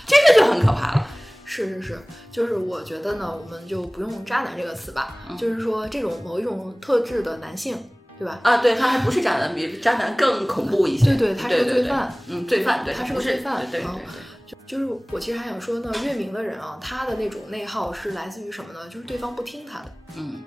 这个就很可怕了。是是是，就是我觉得呢，我们就不用“渣男”这个词吧，嗯就是说这种某一种特质的男性，对吧？啊，对他还不是渣男，比渣男更恐怖一些。对对，他是个罪犯，嗯，罪犯，对，他是个罪犯啊对对对对。就是我其实还想说呢，月明的人啊，他的那种内耗是来自于什么呢？就是对方不听他的，嗯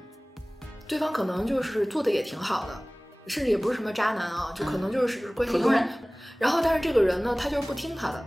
对方可能就是做的也挺好的，甚至也不是什么渣男啊，就可能就是关系普通人。然后，但是这个人呢，他就是不听他的，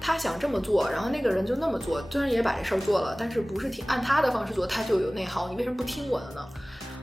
他想这么做，然后那个人就那么做，虽然也把这事儿做了，但是不是听按他的方式做，他就有内耗。你为什么不听我的呢？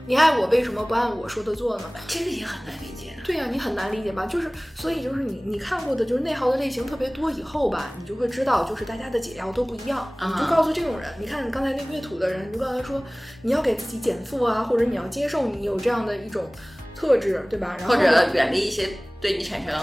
你爱我，为什么不按我说的做呢？这个也很难理解。对呀、你很难理解吧？就是，所以就是你你看过的，就是内耗的类型特别多以后吧，你就会知道，就是大家的解药都不一样。啊你就告诉这种人，你看刚才那乐土的人，你就告诉他说，你要给自己减负啊，或者你要接受你有这样的一种特质，对吧？然后或者远离一些对你产生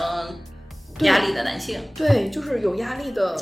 压力的男性。对，就是有压力的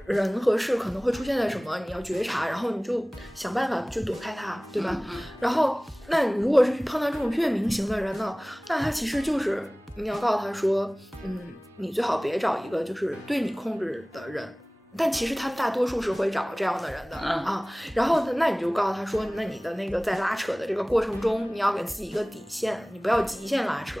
人和事可能会出现在什么，你要觉察，然后你就想办法就躲开他，对吧？嗯？然后，那你如果是碰到这种月明型的人呢，那他其实就是你要告诉他说，嗯，你最好别找一个就是对你控制的人。但其实他大多数是会找这样的人的、嗯啊，然后，那你就告诉他说，那你的那个在拉扯的这个过程中，你要给自己一个底线，你不要极限拉扯。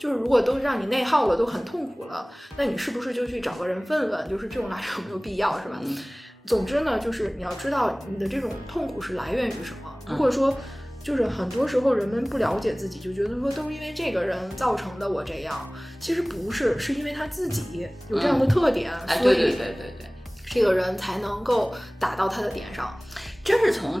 就是如果都让你内耗了，都很痛苦了，那你是不是就去找个人问问，就是这种拉扯有没有必要，是吧？嗯总之呢，就是你要知道你的这种痛苦是来源于什么。嗯如果说，就是很多时候人们不了解自己，就觉得说都是因为这个人造成的我这样，其实不是，是因为他自己有这样的特点，哎，所以对对对对对。这个人才能够打到他的点上。真是从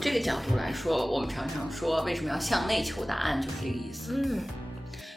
这个角度来说，我们常常说为什么要向内求答案，就是这个意思。嗯，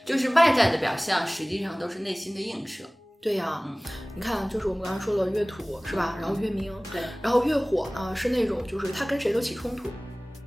就是外在的表象，实际上都是内心的映射。对呀、嗯你看，就是我们刚刚说了月土是吧？然后月明，对然后月火呢是那种就是他跟谁都起冲突，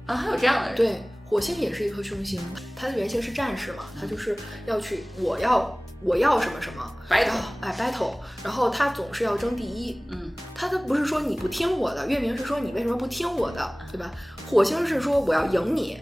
啊，还有这样的人。对，火星也是一颗凶星，它的原型是战士嘛，他就是要去我要我要什么什么，Battle 哎 battle，然后他总是要争第一，嗯他他不是说你不听我的，月明是说你为什么不听我的，对吧？火星是说我要赢你，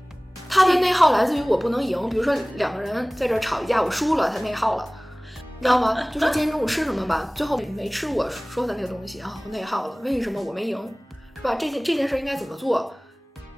他的内耗来自于我不能赢，比如说两个人在这儿吵一架，我输了，他内耗了。你知道吗？就说今天中午吃什么吧，最后没吃我说的那个东西啊，我内耗了。为什么我没赢？是吧？这件这件事应该怎么做？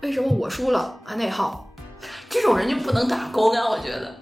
为什么我输了啊？内耗 这种人就不能打工啊，我觉得。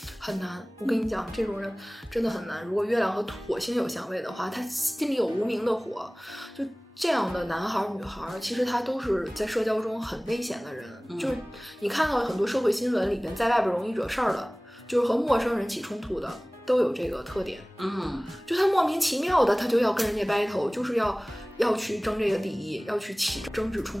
很难。我跟你讲，这种人真的很难。如果月亮和火星有相位的话，他心里有无名的火，就这样的男孩儿女孩儿，其实他都是在社交中很危险的人。嗯就是你看到很多社会新闻里边，在外边容易惹事儿的，就是和陌生人起冲突的，都有这个特点。嗯就他莫名其妙的，他就要跟人家 battle，就是要要去争这个第一，要去起争执冲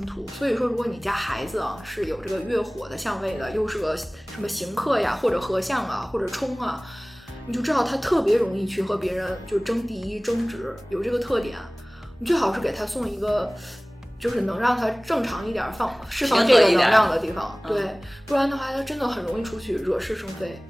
突。所以说，如果你家孩子啊是有这个月火的相位的，又是个什么刑克呀，或者合相啊，或者冲啊，你就知道他特别容易去和别人就争第一、争执，有这个特点。你最好是给他送一个。就是能让他正常一点放释放这个能量的地方，对，不然的话他真的很容易出去惹是生非。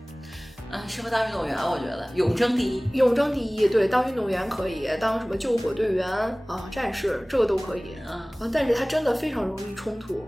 嗯，适合当运动员，我觉得永争第一。永争第一，对，当运动员可以，当什么救火队员啊、战士，这个都可以嗯啊。但是他真的非常容易冲突，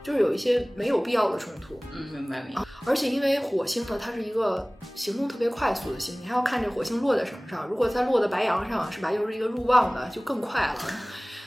就是有一些没有必要的冲突。嗯，明白明白。而且因为火星呢，它是一个行动特别快速的星，你还要看这火星落在什么上。如果它落在白羊上，是吧？又是一个入旺的，就更快了。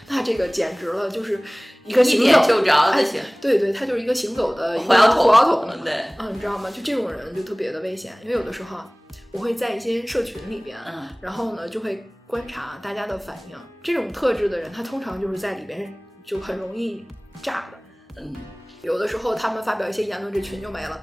那这个简直了，就是一个行走，点就着哎的行，对对，它就是一个行走的火药桶，火药桶。嗯对，啊，你知道吗？就这种人就特别的危险，因为有的时候啊，我会在一些社群里边，嗯然后呢就会观察大家的反应。这种特质的人，他通常就是在里边就很容易炸的。嗯，有的时候他们发表一些言论，这群就没了，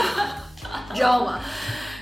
你知道吗？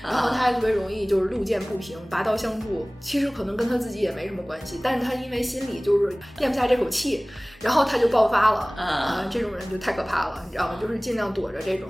然后他还特别容易就是路见不平，拔刀相助。其实可能跟他自己也没什么关系，但是他因为心里就是咽不下这口气，然后他就爆发了。啊，这种人就太可怕了，你知道吗？就是尽量躲着这种。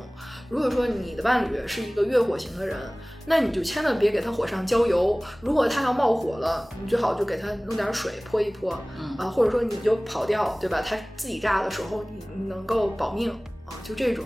如果说你的伴侣是一个越火型的人，那你就千万别给他火上浇油。如果他要冒火了，你最好就给他弄点水泼一泼，啊，或者说你就跑掉，对吧？他自己炸的时候，你你能够保命啊，就这种。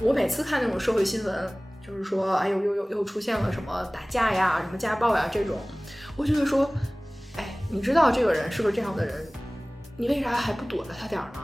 我每次看那种社会新闻，就是说，哎呦，又又又出现了什么打架呀、什么家暴呀这种，我就会说，哎，你知道这个人是不是这样的人，你为啥还不躲着他点儿呢？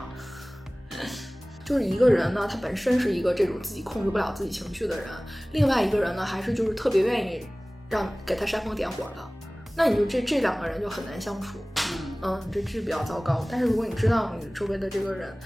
就是一个人呢，他本身是一个这种自己控制不了自己情绪的人，另外一个人呢，还是就是特别愿意让给他煽风点火的，那你就这这两个人就很难相处，嗯嗯，这这比较糟糕。但是如果你知道你周围的这个人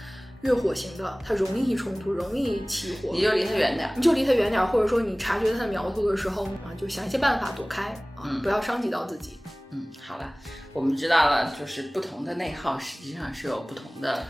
越火型的，他容易冲突，容易起火，你就离他远点，你就离他远点，或者说你察觉他的苗头的时候啊，就想一些办法躲开啊，不要伤及到自己。嗯，好了，我们知道了，就是不同的内耗实际上是有不同的。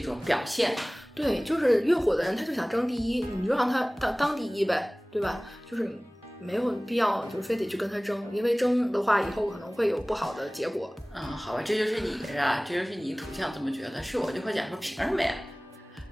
这种表现，对，就是越火的人，他就想争第一，你就让他当当第一呗，对吧？就是没有必要，就是非得去跟他争，因为争的话，以后可能会有不好的结果。嗯，好吧，这就是你是吧？这就是你土象这么觉得，是我就会讲说，凭什么呀？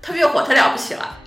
他越火，他了不起了。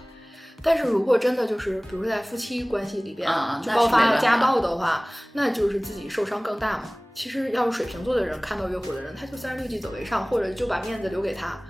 但是如果真的就是，比如说在夫妻关系里边就爆发家暴的话，那就是自己受伤更大嘛。其实要是水瓶座的人看到越火的人，他就三十六计走为上，或者就把面子留给他。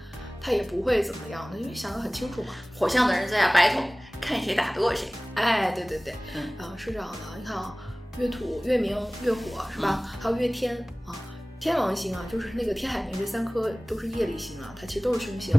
他也不会怎么样的，因为想得很清楚嘛。火象的人在家 battle，看谁打得过谁。哎，对对对，嗯，是这样的。你看啊，月土、月明、月火是吧？还有月天啊，天王星啊，就是那个天海冥这三颗都是业力星啊，它其实都是凶星。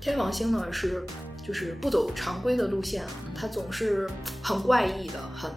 天王星呢是就是不走常规的路线啊，它总是很怪异的，很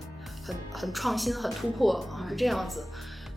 很很创新、很突破啊，是这样子。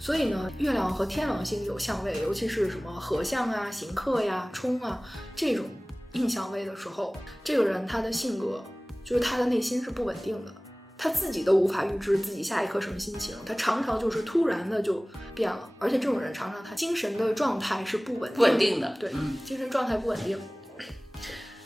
所以呢，月亮和天王星有相位，尤其是什么合相啊、刑克呀、冲啊这种印相位的时候，这个人他的性格就是他的内心是不稳定的，他自己都无法预知自己下一刻什么心情，他常常就是突然的就变了，而且这种人常常他精神的状态是不稳不稳定的，对，精神状态不稳定，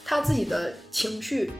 他自己的情绪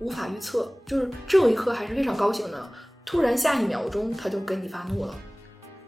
无法预测，就是这一刻还是非常高兴的，突然下一秒钟他就跟你发怒了。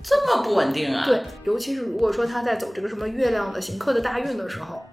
这么不稳定啊！对，尤其是如果说他在走这个什么月亮的行客的大运的时候，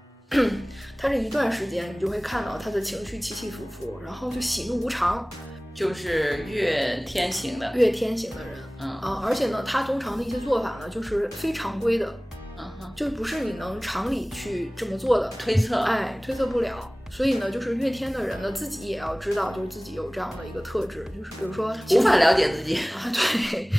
他这一段时间你就会看到他的情绪起起伏伏，然后就喜怒无常。就是月天行的，月天行的人，嗯啊，而且呢，他通常的一些做法呢，就是非常规的，嗯哼，就不是你能常理去这么做的推测，哎，推测不了。所以呢，就是月天的人呢，自己也要知道，就是自己有这样的一个特质，就是比如说无法了解自己啊，对。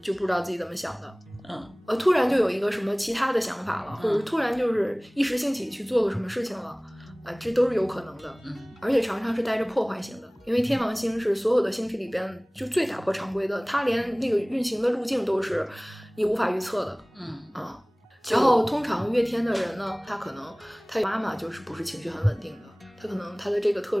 就不知道自己怎么想的，嗯，呃，突然就有一个什么其他的想法了，或者突然就是一时兴起去做个什么事情了，啊，这都是有可能的，嗯，而且常常是带着破坏性的，因为天王星是所有的星体里边就最打破常规的，它连那个运行的路径都是你无法预测的，嗯啊，然后通常月天的人呢，他可能他妈妈就是不是情绪很稳定的。他可能他的这个特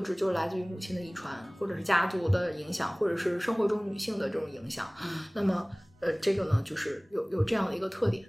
质就是来自于母亲的遗传，或者是家族的影响，或者是生活中女性的这种影响。嗯那么，呃，这个呢，就是有有这样的一个特点。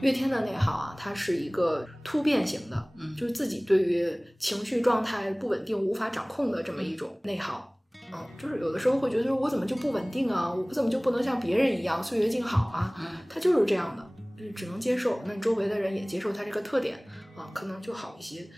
月天的内耗啊，它是一个突变型的，嗯，就是自己对于情绪状态不稳定、无法掌控的这么一种内耗。嗯，就是有的时候会觉得我怎么就不稳定啊？我怎么就不能像别人一样岁月静好啊？嗯，他就是这样的，就是只能接受。那你周围的人也接受他这个特点啊，可能就好一些。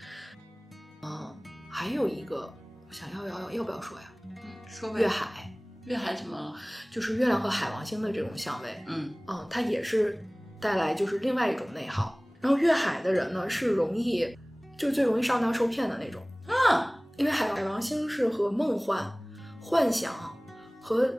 嗯，还有一个，我想要要要要不要说呀？嗯，说月海，月海怎么了？就是月亮和海王星的这种相位。嗯嗯，它也是带来就是另外一种内耗。然后月海的人呢，是容易就是最容易上当受骗的那种。嗯，因为海海王星是和梦幻、幻想和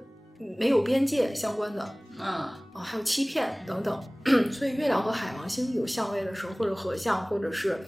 没有边界相关的。嗯啊，还有欺骗等等。所以月亮和海王星有相位的时候，或者合相，或者是。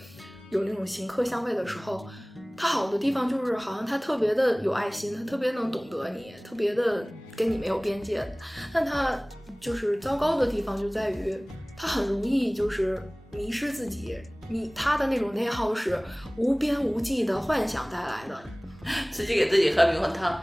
有那种行客相位的时候，他好的地方就是好像他特别的有爱心，他特别能懂得你，特别的跟你没有边界。但他就是糟糕的地方就在于，他很容易就是迷失自己。你他的那种内耗是无边无际的幻想带来的，自己给自己喝迷魂汤。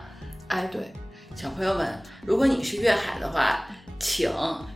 哎，对，小朋友们，如果你是粤海的话。请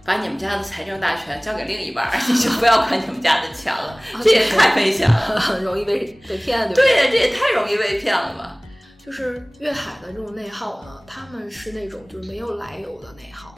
把你们家的财政大权交给另一半，你就不要管你们家的钱了。这也太危险了，很容易被被骗，对对呀，这也太容易被骗了吧？就是粤海的这种内耗呢，他们是那种就是没有来由的内耗，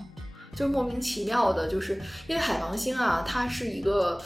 就是莫名其妙的，就是因为海王星啊，它是一个。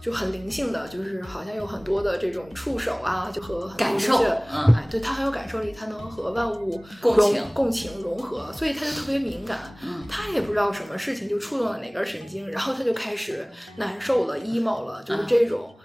就很灵性的，就是好像有很多的这种触手啊，就和感受，嗯，哎，对，他很有感受力，他能和万物共情、共情融合，所以他就特别敏感，嗯，他也不知道什么事情就触动了哪根神经，然后他就开始难受了，emo 了，就是这种，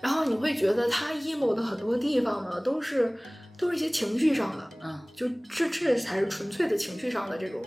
然后你会觉得他 emo 的很多地方呢，都是都是一些情绪上的，嗯，就这这才是纯粹的情绪上的这种。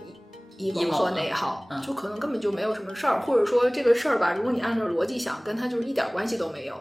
Emo 和内耗，就可能根本就没有什么事儿，或者说这个事儿吧，如果你按照逻辑想，跟他就是一点关系都没有。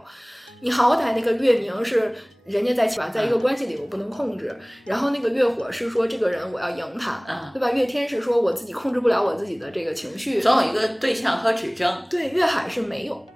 你好歹那个月明是人家在起吧，在一个关系里我不能控制，然后那个月火是说这个人我要赢他，对吧？月天是说我自己控制不了我自己的这个情绪，总有一个对象和指征。对，月海是没有，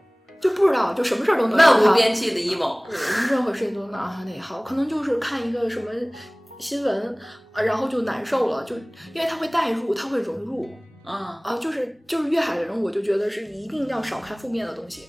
就不知道就什么事儿都能漫无边际的 emo，任何事情都能让他内耗，可能就是看一个什么。新闻啊，然后就难受了，就因为他会代入，他会融入，啊啊，就是就是粤海的人，我就觉得是一定要少看负面的东西，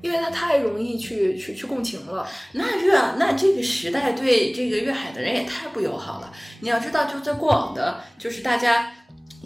因为他太容易去去去共情了。那这那这个时代对这个粤海的人也太不友好了。你要知道，就在过往的，就是大家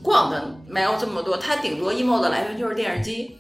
过往的没有这么多，他顶多 emo 的来源就是电视机。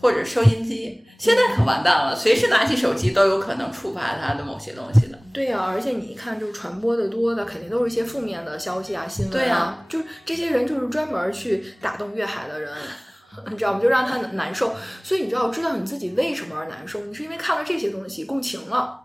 或者收音机，现在可完蛋了，随时拿起手机都有可能触发他的某些东西的。对呀，而且你一看，就是传播的多的，肯定都是一些负面的消息啊、新闻啊。就是这些人就是专门去打动粤海的人，你知道吗？就让他难受。所以你知道，知道你自己为什么而难受，你是因为看了这些东西共情了。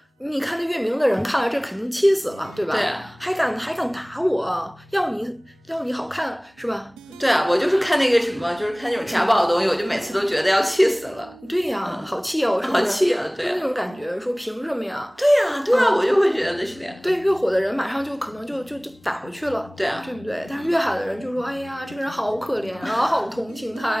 你看那月明的人看了这肯定气死了，对吧？对，还敢还敢打我？要你要你好看是吧？对啊，我就是看那个什么，就是看那种家暴的东西，我就每次都觉得要气死了。对呀，好气哦，好气啊！对，就那种感觉，说凭什么呀？对呀，对啊，我就会觉得是这样。对，越火的人马上就可能就就就打回去了。对啊，对不对？但是越海的人就说：“哎呀，这个人好可怜啊，好同情他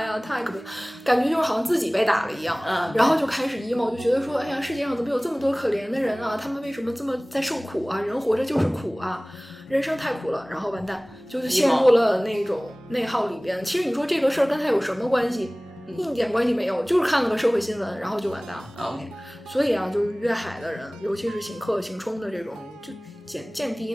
呀，太可怜。”感觉就是好像自己被打了一样。嗯。然后就开始 emo，就觉得说：“哎呀，世界上怎么有这么多可怜的人啊？他们为什么这么在受苦啊？人活着就是苦啊！”人生太苦了，然后完蛋，就是陷入了那种内耗里边。其实你说这个事儿跟他有什么关系？一点关系没有，就是看了个社会新闻，然后就完蛋了。OK，所以啊，就是粤海的人，尤其是行客行冲的这种，就减降低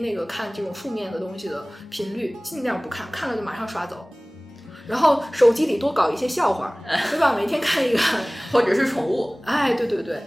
那个看这种负面的东西的频率，尽量不看，看了就马上刷走。然后手机里多搞一些笑话，对吧？每天看一个，或者是宠物。哎，对对对，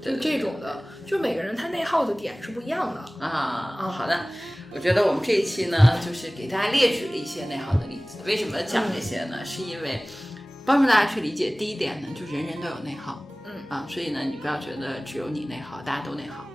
就这种的，就每个人他内耗的点是不一样的啊。啊，好的。我觉得我们这一期呢，就是给大家列举了一些内耗的例子。为什么讲这些呢？是因为帮助大家去理解。第一点呢，就是人人都有内耗，嗯啊，所以呢，你不要觉得只有你内耗，大家都内耗，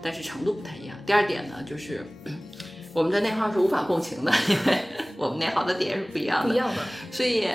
但是程度不太一样。第二点呢，就是 我们的内耗是无法共情的，因为 我们内耗的点是不一样的，不一样的，所以。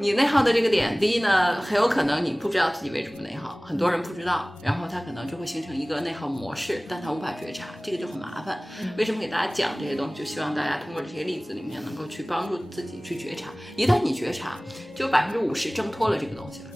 你内耗的这个点，第一呢，很有可能你不知道自己为什么内耗，很多人不知道，然后他可能就会形成一个内耗模式，但他无法觉察，这个就很麻烦。为什么给大家讲这些东西？就希望大家通过这些例子里面能够去帮助自己去觉察。一旦你觉察，就百分之五十挣脱了这个东西了。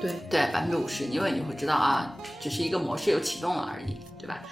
对对，百分之五十，因为你会知道啊，只是一个模式又启动了而已，对吧？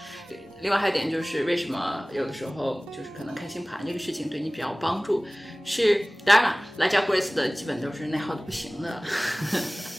对。另外还有一点就是，为什么有的时候就是可能看星盘这个事情对你比较有帮助？是当然了，来家 Grace 的基本都是内耗的不行的，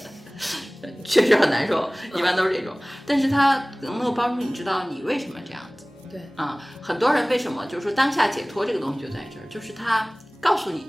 确实很难受，一般都是这种。但是它能够帮助你知道你为什么这样子。对啊，很多人为什么就是说当下解脱这个东西就在这儿，就是他告诉你。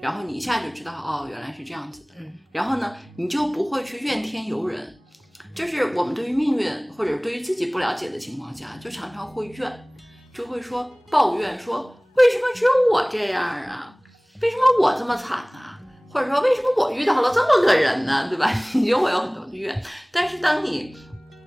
然后你一下就知道哦，原来是这样子的。嗯，然后呢，你就不会去怨天尤人。就是我们对于命运或者对于自己不了解的情况下，就常常会怨，就会说抱怨，说为什么只有我这样啊？为什么我这么惨啊？或者说为什么我遇到了这么个人呢？对吧？你就会有很多的怨。但是当你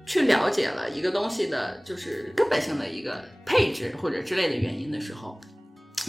去了解了一个东西的，就是根本性的一个配置或者之类的原因的时候，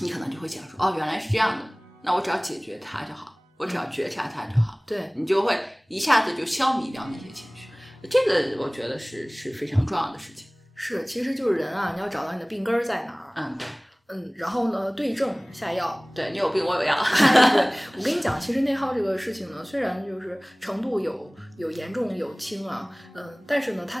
你可能就会想说，哦，原来是这样的。那我只要解决它就好，我只要觉察它就好，对你就会一下子就消弭掉那些情绪。这个我觉得是是非常重要的事情。是，其实就是人啊，你要找到你的病根儿在哪儿。嗯，对。嗯，然后呢，对症下药。对你有病，我有药。对，我跟你讲，其实内耗这个事情呢，虽然就是程度有有严重有轻啊，嗯，但是呢，它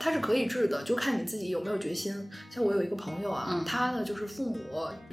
它是可以治的，就看你自己有没有决心。像我有一个朋友啊，他呢就是父母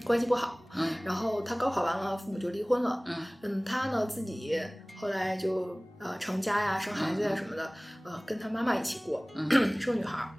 关系不好，嗯，然后他高考完了，父母就离婚了，嗯嗯，他呢自己后来就呃成家呀、生孩子呀什么的，呃，跟他妈妈一起过，嗯，是个女孩儿。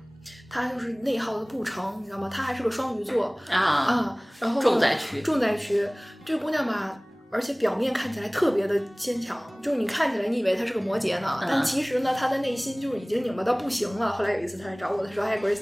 他就是内耗的不成，你知道吗？她还是个双鱼座啊啊，然后重灾区，重灾区。这姑娘吧。而且表面看起来特别的坚强，就是你看起来你以为他是个摩羯呢，但其实呢，他的内心就是已经拧巴到不行了。后来有一次他来找我，他说：“哎，Grace，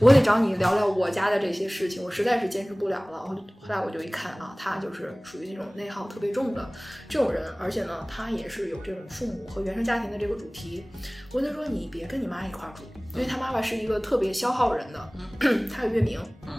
我得找你聊聊我家的这些事情，我实在是坚持不了了。”后后来我就一看啊，他就是属于那种内耗特别重的这种人，而且呢，他也是有这种父母和原生家庭的这个主题。我跟他说：“你别跟你妈一块住，因为他妈妈是一个特别消耗人的，他有月明，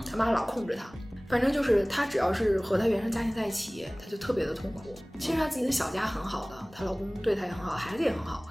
他妈老控制她。”反正就是她，只要是和她原生家庭在一起，她就特别的痛苦。其实她自己的小家很好的，她老公对她也很好，孩子也很好。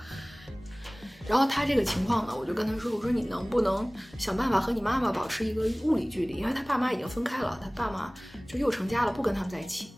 然后她这个情况呢，我就跟她说：“我说你能不能想办法和你妈妈保持一个物理距离？因为她爸妈已经分开了，她爸妈就又成家了，不跟他们在一起。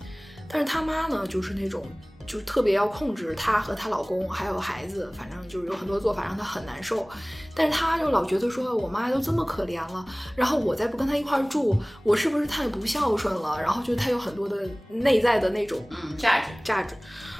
但是她妈呢，就是那种。”就特别要控制她和她老公还有孩子，反正就是有很多做法让她很难受。但是她就老觉得说，我妈都这么可怜了，然后我再不跟她一块住，我是不是太不孝顺了？然后就她有很多的内在的那种嗯价值价值。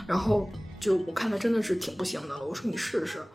然后就我看她真的是挺不行的了。我说你试试。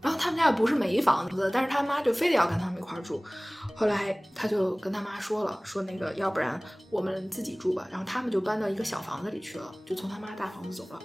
然后他们家也不是没房子，但是他妈就非得要跟他们一块住。后来他就跟他妈说了，说那个要不然我们自己住吧。然后他们就搬到一个小房子里去了，就从他妈大房子走了。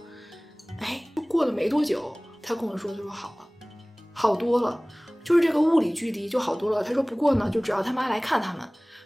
哎，过了没多久，他跟我说，他说好了，好多了，就是这个物理距离就好多了。他说不过呢，就只要他妈来看他们，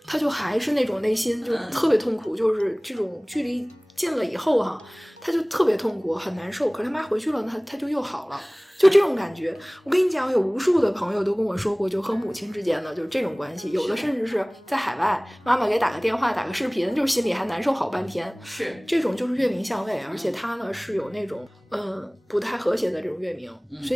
他就还是那种内心就特别痛苦，就是这种距离近了以后哈，他就特别痛苦，很难受。可是他妈回去了，他他就又好了。就这种感觉，我跟你讲，有无数的朋友都跟我说过，就和母亲之间的就是这种关系，有的甚至是在海外，妈妈给打个电话、打个视频，就是心里还难受好半天。是这种就是月明相位，而且他呢是有那种嗯不太和谐的这种月明，所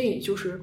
以就是。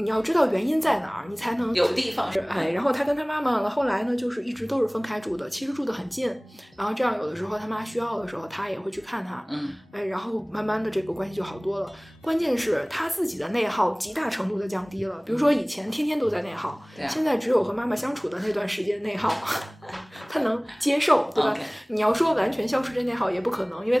你要知道原因在哪儿，你才能有地方是哎。然后他跟他妈妈了，后来呢，就是一直都是分开住的，其实住的很近。然后这样有的时候他妈需要的时候，他也会去看他。嗯，哎，然后慢慢的这个关系就好多了。关键是他自己的内耗极大程度的降低了。比如说以前天天都在内耗，现在只有和妈妈相处的那段时间内耗，他能接受，对吧？你要说完全消失这内耗也不可能，因为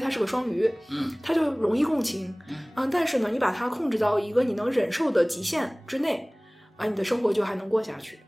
他是个双鱼，嗯，他就容易共情，嗯，但是呢，你把它控制到一个你能忍受的极限。之内，啊，你的生活就还能过下去。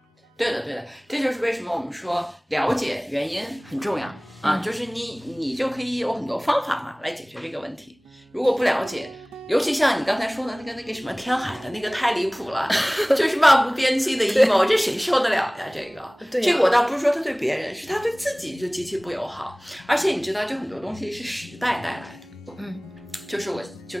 对的，对的，这就是为什么我们说了解原因很重要啊，就是你你就可以有很多方法嘛来解决这个问题。如果不了解，尤其像你刚才说的那个那个什么天海的那个太离谱了，就是漫无边际的 emo，这谁受得了呀？这个，这个我倒不是说他对别人，是他对自己就极其不友好。而且你知道，就很多东西是时代带来的，嗯，就是我就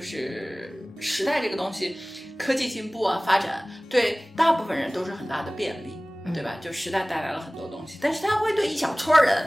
是时代这个东西。科技进步啊，发展对大部分人都是很大的便利，对吧？就时代带来了很多东西，但是它会对一小撮人，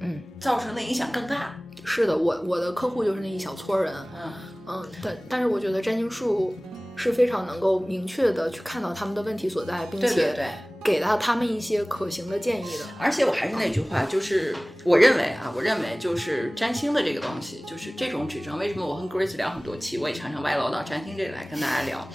嗯，造成的影响更大。是的，我我的客户就是那一小撮人，嗯嗯，但但是我觉得占星术是非常能够明确的去看到他们的问题所在，并且对。给到他们一些可行的建议的，而且我还是那句话，就是我认为啊，我认为就是占星的这个东西，就是这种指征。为什么我和 Grace 聊很多期，我也常常歪楼到占星这里来跟大家聊，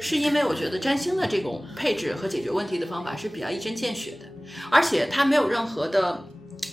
是因为我觉得占星的这种配置和解决问题的方法是比较一针见血的，而且它没有任何的，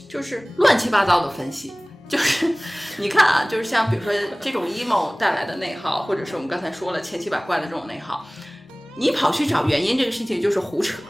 就是乱七八糟的分析。就是你看啊，就是像比如说这种 emo 带来的内耗，或者是我们刚才说了千奇百怪的这种内耗，你跑去找原因，这个事情就是胡扯。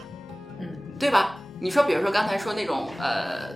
嗯对吧？你说，比如说刚才说那种呃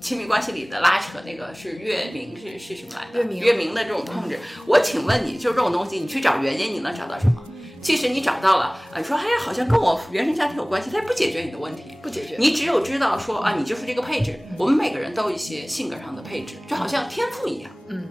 亲密关系里的拉扯，那个是月明是是什么来着？月明月明的这种控制。我请问你，就这种东西，你去找原因，你能找到什么？其实你找到了，啊，你说哎呀，好像跟我原生家庭有关系，它也不解决你的问题，不解决。你只有知道说啊，你就是这个配置。我们每个人都有一些性格上的配置，就好像天赋一样。嗯。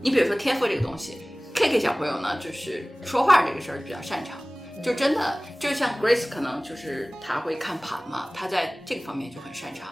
你比如说天赋这个东西，K K 小朋友呢，就是说话这个事儿比较擅长。就真的就像 Grace，可能就是他会看盘嘛，他在这个方面就很擅长。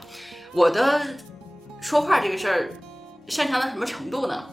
我的说话这个事儿擅长到什么程度呢？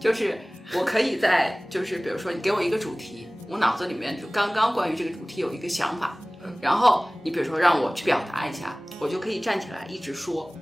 就是我可以在，就是比如说你给我一个主题，我脑子里面就刚刚关于这个主题有一个想法，然后你比如说让我去表达一下，我就可以站起来一直说，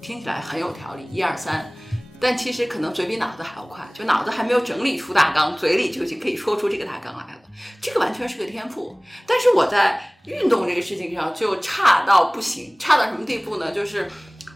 听起来很有条理，一二三。但其实可能嘴比脑子还要快，就脑子还没有整理出大纲，嘴里就已经可以说出这个大纲来了。这个完全是个天赋。但是我在运动这个事情上就差到不行，差到什么地步呢？就是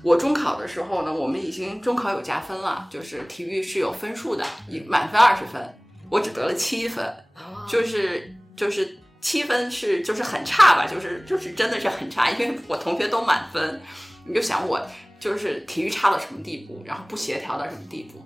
我中考的时候呢，我们已经中考有加分了，就是体育是有分数的，满分二十分，我只得了七分，就是就是七分是就是很差吧，就是就是真的是很差，因为我同学都满分，你就想我就是体育差到什么地步，然后不协调到什么地步。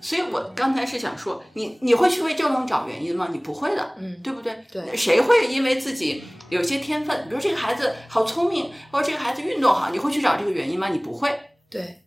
所以我刚才是想说，你你会去为这种找原因吗？你不会的，嗯，对不对？对，谁会因为自己有些天分，比如这个孩子好聪明，或者这个孩子运动好，你会去找这个原因吗？你不会，对，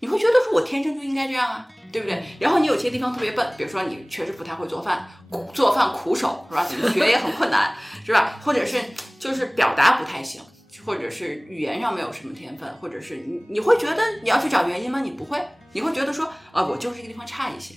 你会觉得说我天生就应该这样啊，对不对？然后你有些地方特别笨，比如说你确实不太会做饭，做饭苦手是吧？怎么学也很困难 是吧？或者是就是表达不太行。或者是语言上没有什么天分，或者是你你会觉得你要去找原因吗？你不会，你会觉得说啊，我就是这个地方差一些。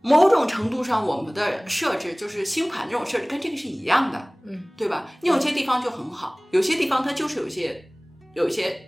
某种程度上，我们的设置就是星盘这种设置跟这个是一样的，嗯，对吧？你有些地方就很好，有些地方它就是有些有一些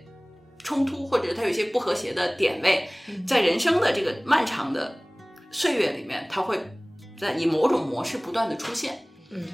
冲突，或者它有一些不和谐的点位，在人生的这个漫长的岁月里面，它会在以某种模式不断的出现，嗯，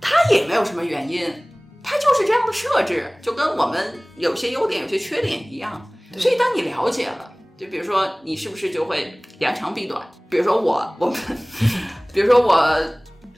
它也没有什么原因。它就是这样的设置，就跟我们有些优点、有些缺点一样。所以，当你了解了，就比如说你是不是就会扬长避短？比如说我，我们，比如说我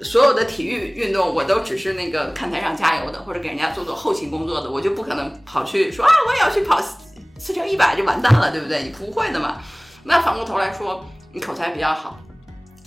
所有的体育运动，我都只是那个看台上加油的，或者给人家做做后勤工作的，我就不可能跑去说啊，我也要去跑四乘一百，就完蛋了，对不对？你不会的嘛。那反过头来说，你口才比较好，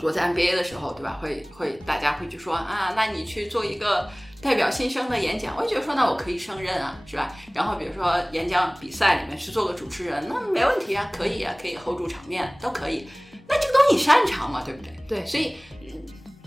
我在 NBA 的时候，对吧？会会大家会去说啊，那你去做一个。代表新生的演讲，我也觉得说，那我可以胜任啊，是吧？然后比如说演讲比赛里面去做个主持人，那没问题啊，可以啊，可以 hold 住场面，都可以。那这个东西你擅长嘛，对不对？对，所以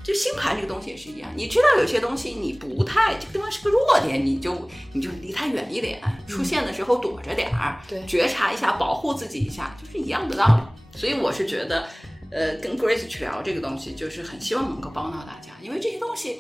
就星盘这个东西也是一样，你知道有些东西你不太，这个地方是个弱点，你就你就离它远一点，出现的时候躲着点儿，对，觉察一下，保护自己一下，就是一样的道理。所以我是觉得，呃，跟 Grace 去聊这个东西，就是很希望能够帮到大家，因为这些东西。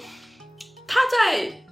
它在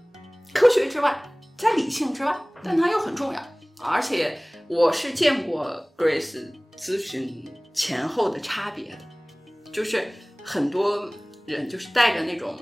科学之外，在理性之外，但它又很重要。而且我是见过 Grace 咨询前后的差别的，就是很多人就是带着那种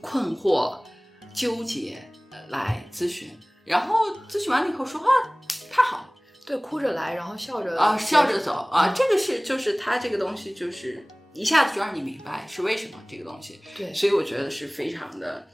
困惑、纠结来咨询，然后咨询完了以后说啊太好了，对，哭着来，然后笑着啊，笑着走啊，这个是就是他这个东西就是。一下子就让你明白是为什么这个东西，对，所以我觉得是非常的，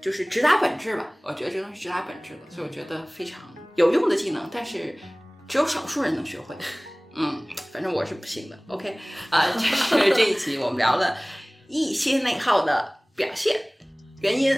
就是直达本质吧。我觉得这个东西直达本质的，所以我觉得非常有用的技能，但是只有少数人能学会。嗯，反正我是不行的。OK，啊，就是这一期我们聊了一些内耗的表现、原因，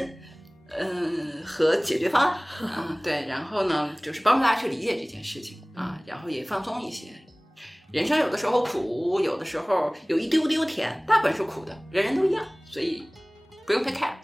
嗯，和解决方案。嗯，对，然后呢，就是帮助大家去理解这件事情啊，然后也放松一些。人生有的时候苦，有的时候有一丢丢甜，大部分是苦的，人人都一样，所以不用太 care。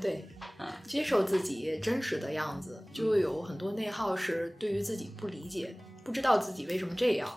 对，嗯，接受自己真实的样子，就有很多内耗是对于自己不理解，不知道自己为什么这样。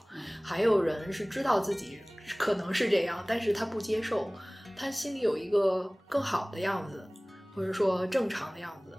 还有人是知道自己可能是这样，但是他不接受，他心里有一个更好的样子，或者说正常的样子，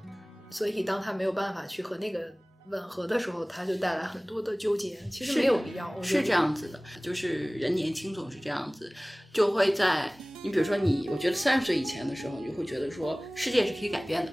所以当他没有办法去和那个。吻合的时候，他就带来很多的纠结。其实没有必要，是这样子的，就是人年轻总是这样子，就会在你比如说你，我觉得三十岁以前的时候，你就会觉得说世界是可以改变的，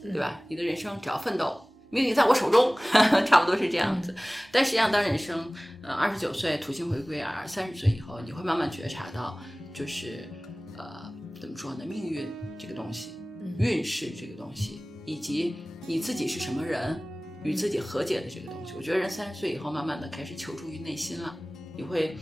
对吧？你的人生只要奋斗，命运在我手中，差不多是这样子。但实际上，当人生呃二十九岁土星回归而，三十岁以后，你会慢慢觉察到，就是呃怎么说呢？命运这个东西，运势这个东西，以及你自己是什么人。与自己和解的这个东西，我觉得人三十岁以后，慢慢的开始求助于内心了。你会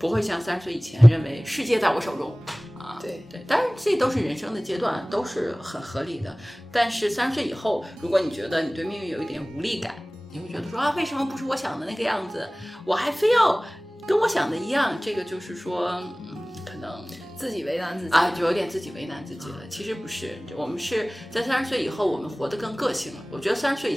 不会像三十岁以前认为世界在我手中啊？对对，当然这都是人生的阶段，都是很合理的。但是三十岁以后，如果你觉得你对命运有一点无力感，你会觉得说啊，为什么不是我想的那个样子？我还非要跟我想的一样？这个就是说，嗯，可能。自己为难自己啊，就有点自己为难自己了。其实不是，我们是在三十岁以后，我们活得更个性了。我觉得三十岁以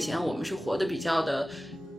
前，我们是活得比较的，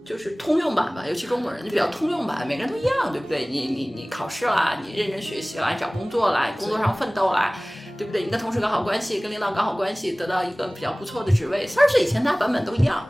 就是通用版吧。尤其中国人就比较通用版，每个人都一样，对不对？你你你考试啦，你认真学习啦，找工作啦，工作上奋斗啦，对不对？你跟同事搞好关系，跟领导搞好关系，得到一个比较不错的职位。三十岁以前，大家版本都一样。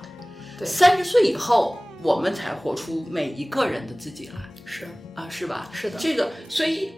对，三十岁以后，我们才活出每一个人的自己来。是啊，是吧？是的，这个所以。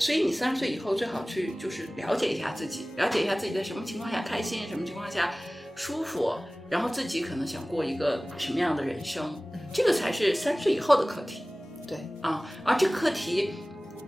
所以你三十岁以后最好去就是了解一下自己，了解一下自己在什么情况下开心，什么情况下舒服，然后自己可能想过一个什么样的人生，这个才是三十岁以后的课题。对啊，而这个课题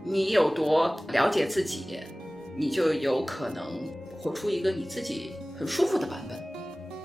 你有多了解自己，你就有可能活出一个你自己很舒服的版本。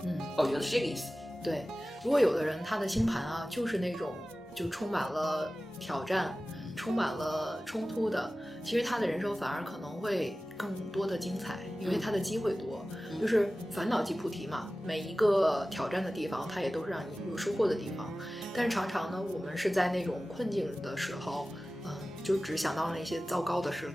嗯，我觉得是这个意思。对，如果有的人他的星盘啊，就是那种就充满了挑战，充满了冲突的，其实他的人生反而可能会更多的精彩，因为它的机会多。就是烦恼即菩提嘛，每一个挑战的地方，它也都是让你有收获的地方。但是常常呢，我们是在那种困境的时候，嗯，就只想到了那些糟糕的事，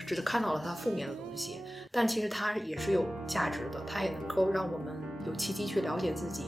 只是看到了它负面的东西。但其实它也是有价值的，它也能够让我们有契机去了解自己，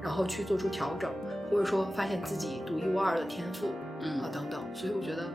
然后去做出调整，或者说发现自己独一无二的天赋，嗯啊等等。所以我觉得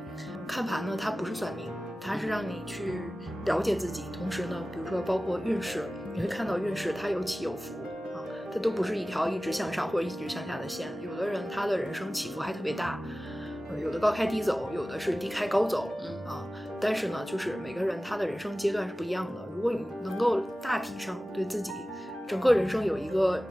看盘呢，它不是算命，它是让你去了解自己，同时呢，比如说包括运势，你会看到运势它有起有伏啊，它都不是一条一直向上或者一直向下的线。有的人他的人生起伏还特别大，呃有的高开低走，有的是低开高走，嗯啊。但是呢，就是每个人他的人生阶段是不一样的。如果你能够大体上对自己整个人生有一个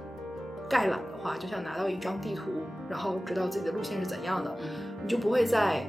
概览的话，就像拿到一张地图，然后知道自己的路线是怎样的，嗯你就不会在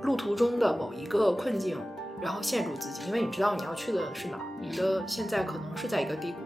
路途中的某一个困境，然后限住自己，因为你知道你要去的是哪儿，你的现在可能是在一个低谷，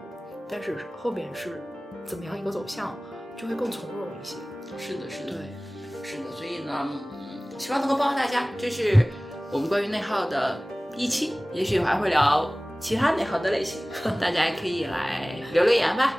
但是后边是怎么样一个走向，就会更从容一些。是的，是的，对，是的。所以呢，嗯，希望能够帮到大家。这是我们关于内耗的一期，也许还会聊其他内耗的类型，大家也可以来留留言吧。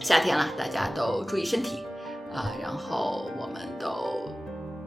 夏天了，大家都注意身体啊、然后我们都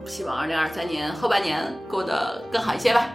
希望二零二三年后半年过得更好一些吧。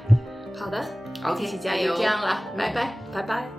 好的，OK，一起加油就这样了，拜拜。拜拜。